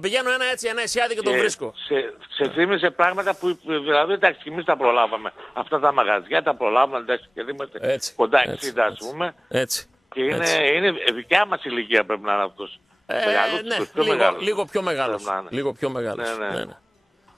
Πηγαίνω ένα έτσι, ένα εσιάδι και τον και βρίσκω. Σε, σε θύμισε πράγματα που δηλαδή εντάξει και εμείς τα προλάβαμε. Αυτά τα μαγαζιά τα προλάβαμε εντάξει και είμαστε Έτσι, κοντά έτσι, 60 ας πούμε. Έτσι. Και είναι, έτσι. είναι δικιά μας ηλικία πρέπει να είναι αυτός. Ε, Μεγαλύτερος, ναι, πιο λίγο, μεγάλος. λίγο πιο μεγάλο. Πρέπει να είναι. Λίγο πιο μεγάλο. Ναι, ναι. Ναι, ναι.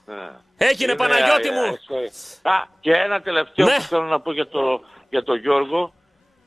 Ναι. Έγινε, Παναγιώτη μου. ε, ε, Α, και ένα τελευταίο Ναι. που θέλω να πω για το, για το Γιώργο.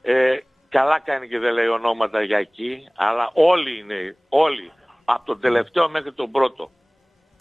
Ε, καλά κάνει και δεν λέει ονόματα για εκεί, αλλά όλοι είναι, όλοι, από τον τελευταίο μέχρι τον πρώτο.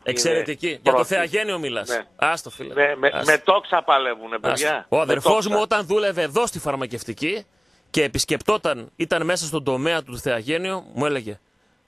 Εξαιρετική. Είναι Για το πρώτη. Θεαγένειο μιλάς. Ναι. Άστο, φίλε. Με, με, Άστο. με τόξα παλεύουνε, παιδιά. Άστο. Ο Με αδερφός τόξα. μου όταν δούλευε εδώ στη φαρμακευτική και επισκεπτόταν, ήταν μέσα στον τομέα του Θεαγένειου, μου έλεγε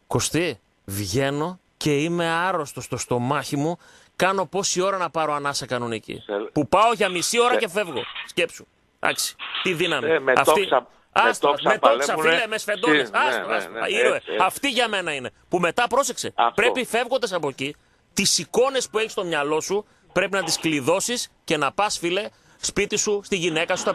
Κωστή, βγαίνω και είμαι άρρωστο στο στομάχι μου. Κάνω πόση ώρα να πάρω ανάσα κανονική. Που πάω για μισή ώρα Σε- και φεύγω. Σκέψου. Εντάξει. Τι δύναμη. Ε, με Αυτή... τόξα- με Άστο, τόξα με τόξα, παλεύουνε. φίλε, με σφεντώνες. Ναι, Άστο, ναι, άστο. ναι, Ήρωε. έτσι, έτσι. Αυτή για μένα είναι. Που μετά πρόσεξε. Πρέπει φεύγοντας από εκεί, τις εικόνες που έχεις στο μυαλό σου πρέπει να τις κλειδώσεις και να πας, φίλε, σπίτι σου, στη γυναίκα σου, στα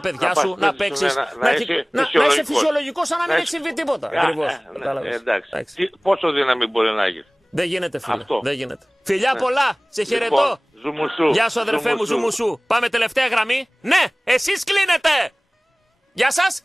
παιδιά Να πας σου, σπίτι να σου, παίξεις. ναι, να- να είσαι να, να είσαι φυσιολογικός. φυσιολογικός, σαν να μην Να έχει είσαι- συμβεί τίποτα. Α, Ακριβώς. ε, ναι, εντάξει. Τι- Πόσο δύναμη μπορεί να έχεις; Δεν γίνεται, φίλε. Αυτό. Δεν γίνεται. Φιλιά Ναι. πολλά. Σε Λοιπόν, χαιρετώ. ζουμουσού, Γεια σου, αδερφέ μου, ζουμουσού. ζουμουσού. Πάμε τελευταία γραμμή. Ναι, εσείς κλείνετε. Γεια σας.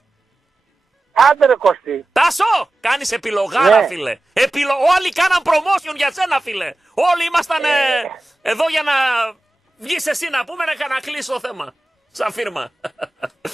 Άντε ρε Κωστή. Τάσο! Κάνεις επιλογάρα, Ναι. φίλε. Επιλο... Όλοι κάναν promotion για σένα, φίλε. Όλοι ήμασταν ε, εδώ για να βγεις εσύ να πούμε να, να κλείσει το θέμα. Σαν φίρμα.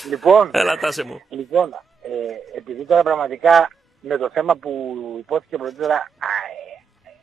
Λοιπόν, Έλα, τάσε μου. λοιπόν ε, επειδή τώρα πραγματικά με το θέμα που υπόθηκε πρωτήτερα α, ε,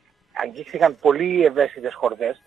αγγίχθηκαν πολύ ευαίσθητες χορδές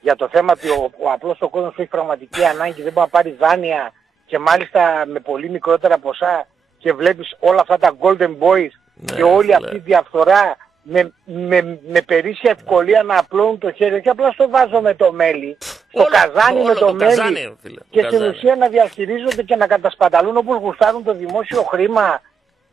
για το θέμα ότι ο, ο απλός ο κόσμος που έχει πραγματική ανάγκη δεν μπορεί να πάρει δάνεια και μάλιστα με πολύ μικρότερα ποσά και βλέπεις όλα αυτά τα golden boys και όλη αυτή η διαφθορά με, με, με περίσσια ευκολία να απλώνουν το χέρι και απλά στο βάζω με το μέλι, στο Όλο- καζάνι όλο με το, το μέλι καζάνι, φίλε, το και στην καζάνι. ουσία να διαχειρίζονται και να κατασπαταλούν όπως γουστάρουν το δημόσιο χρήμα.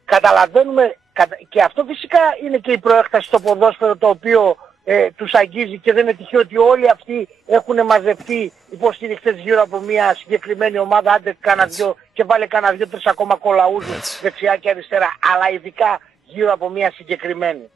Καταλαβαίνουμε κατα- και αυτό φυσικά είναι και η προέκταση στο ποδόσφαιρο το οποίο ε, τους αγγίζει και δεν είναι τυχαίο ότι όλοι αυτοί έχουν μαζευτεί υποστηριχτές γύρω από μια συγκεκριμένη ομάδα, άντε κάνα δυο και βάλε κάνα δυο τρεις ακόμα κολαούζους δεξιά και αριστερά, αλλά ειδικά γύρω από μια συγκεκριμένη.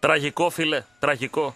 Τραγικό, φίλε. Τραγικό.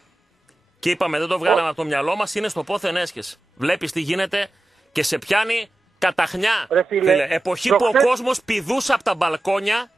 Και είπαμε, δεν το βγάλαμε από το μυαλό μας, είναι στο πόθεν έσχεσαι. Βλέπεις τι γίνεται και σε πιάνει καταχνιά. Ρε φίλε, εποχή που προχθές- ο κόσμος πηδούσε από τα μπαλκόνια.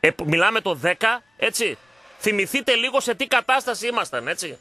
Ε, που μιλάμε το 10, έτσι. Θυμηθείτε λίγο σε τι κατάσταση ήμασταν, έτσι.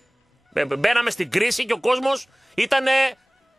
Ε, Μπαίναμε στην κρίση και ο κόσμος ήταν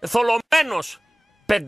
θολωμένος. 500.000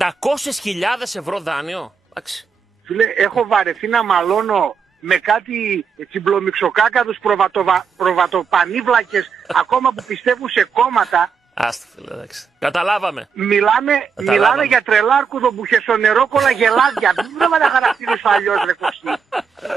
ευρώ δάνειο. Εντάξει. Φίλε, έχω βαρεθεί να μαλώνω με κάτι τσιμπλομιξοκάκαδους προβατοβα... προβατοπανίβλακες ακόμα που πιστεύουν σε κόμματα. Άστα, φίλε, εντάξει. Καταλάβαμε. Μιλάμε, Καταλάβαμε. μιλάμε για τρελάρκουδο που χεσονερόκολα γελάδια. Δεν μπορώ να τα χαρακτηρίσω αλλιώς ρε Κωστή.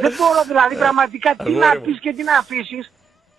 Δεν μπορώ δηλαδή πραγματικά τι να Αγόρι μου. πεις και τι να αφήσεις.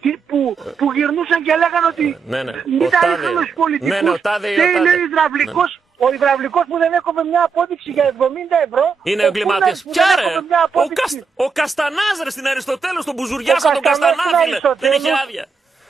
Τι, που, που γυρνούσαν και λέγανε ότι Ναι, ναι. μην Ο τα τάδε. ρίχνουμε στους πολιτικούς. Ναι, ναι, ο τάδε ή ο Και τάδε. λέει ο υδραυλικός, ο υδραυλικός που δεν έκοβε μια απόδειξη για 70 ευρώ. Είναι ο εγκληματίας. Κούλας που Ποια δεν ρε! έκοβε μια Ο, απόδειξη. Κασ... ο Καστανάς ρε στην Αριστοτέλους, τον μπουζουριάσα τον Καστανάς Καστανά, στην φίλε. Δεν Αριστοτέλους. είχε άδεια.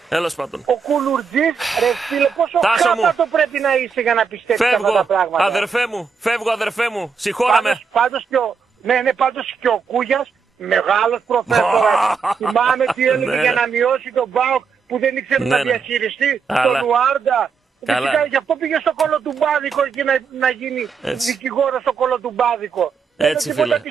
Τέλο πάντων. Ο Κουλουρτζής, ρε φίλε, πόσο Τάσο μου. κάπατο πρέπει να είσαι για να πιστέψεις αυτά τα Φεύγω, πράγματα; αδερφέ μου. Φεύγω, αδερφέ μου. Συγχώραμε. Πάντως, πάντως και ο, ναι, ναι, πάντως και ο Κούγιας, μεγάλος προφέσορας. Θυμάμαι τι έλεγε Ναι. για να μειώσει τον Μπάουκ που δεν ήξερε Ναι, να ναι. διαχειριστεί Αλλά- τον Λουάρντα. Καλά. Φυσικά, γι' αυτό πήγε στο κόλλο του Μπάδικο και να, να γίνει Έτσι. δικηγόρος στο κόλλο του Μπάδικο. Έτσι, Δεν είναι τίποτα φίλε.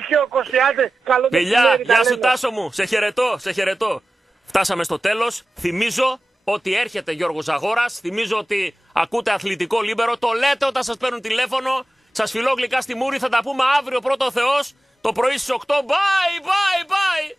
τυχαίο, Κωστιάτε. Καλό Φιλιά, μεσημέρι, τα γεια σου λέμε. Τάσο μου. Σε χαιρετώ, σε χαιρετώ. Φτάσαμε στο τέλος. Θυμίζω ότι έρχεται Γιώργος Ζαγόρας. Θυμίζω ότι ακούτε αθλητικό λίμπερο. Το λέτε όταν σας παίρνουν τηλέφωνο. Σας φιλώ γλυκά στη μούρη. Θα τα πούμε αύριο πρώτο ο Θεός. Το πρωί στις 8. Bye, bye, bye.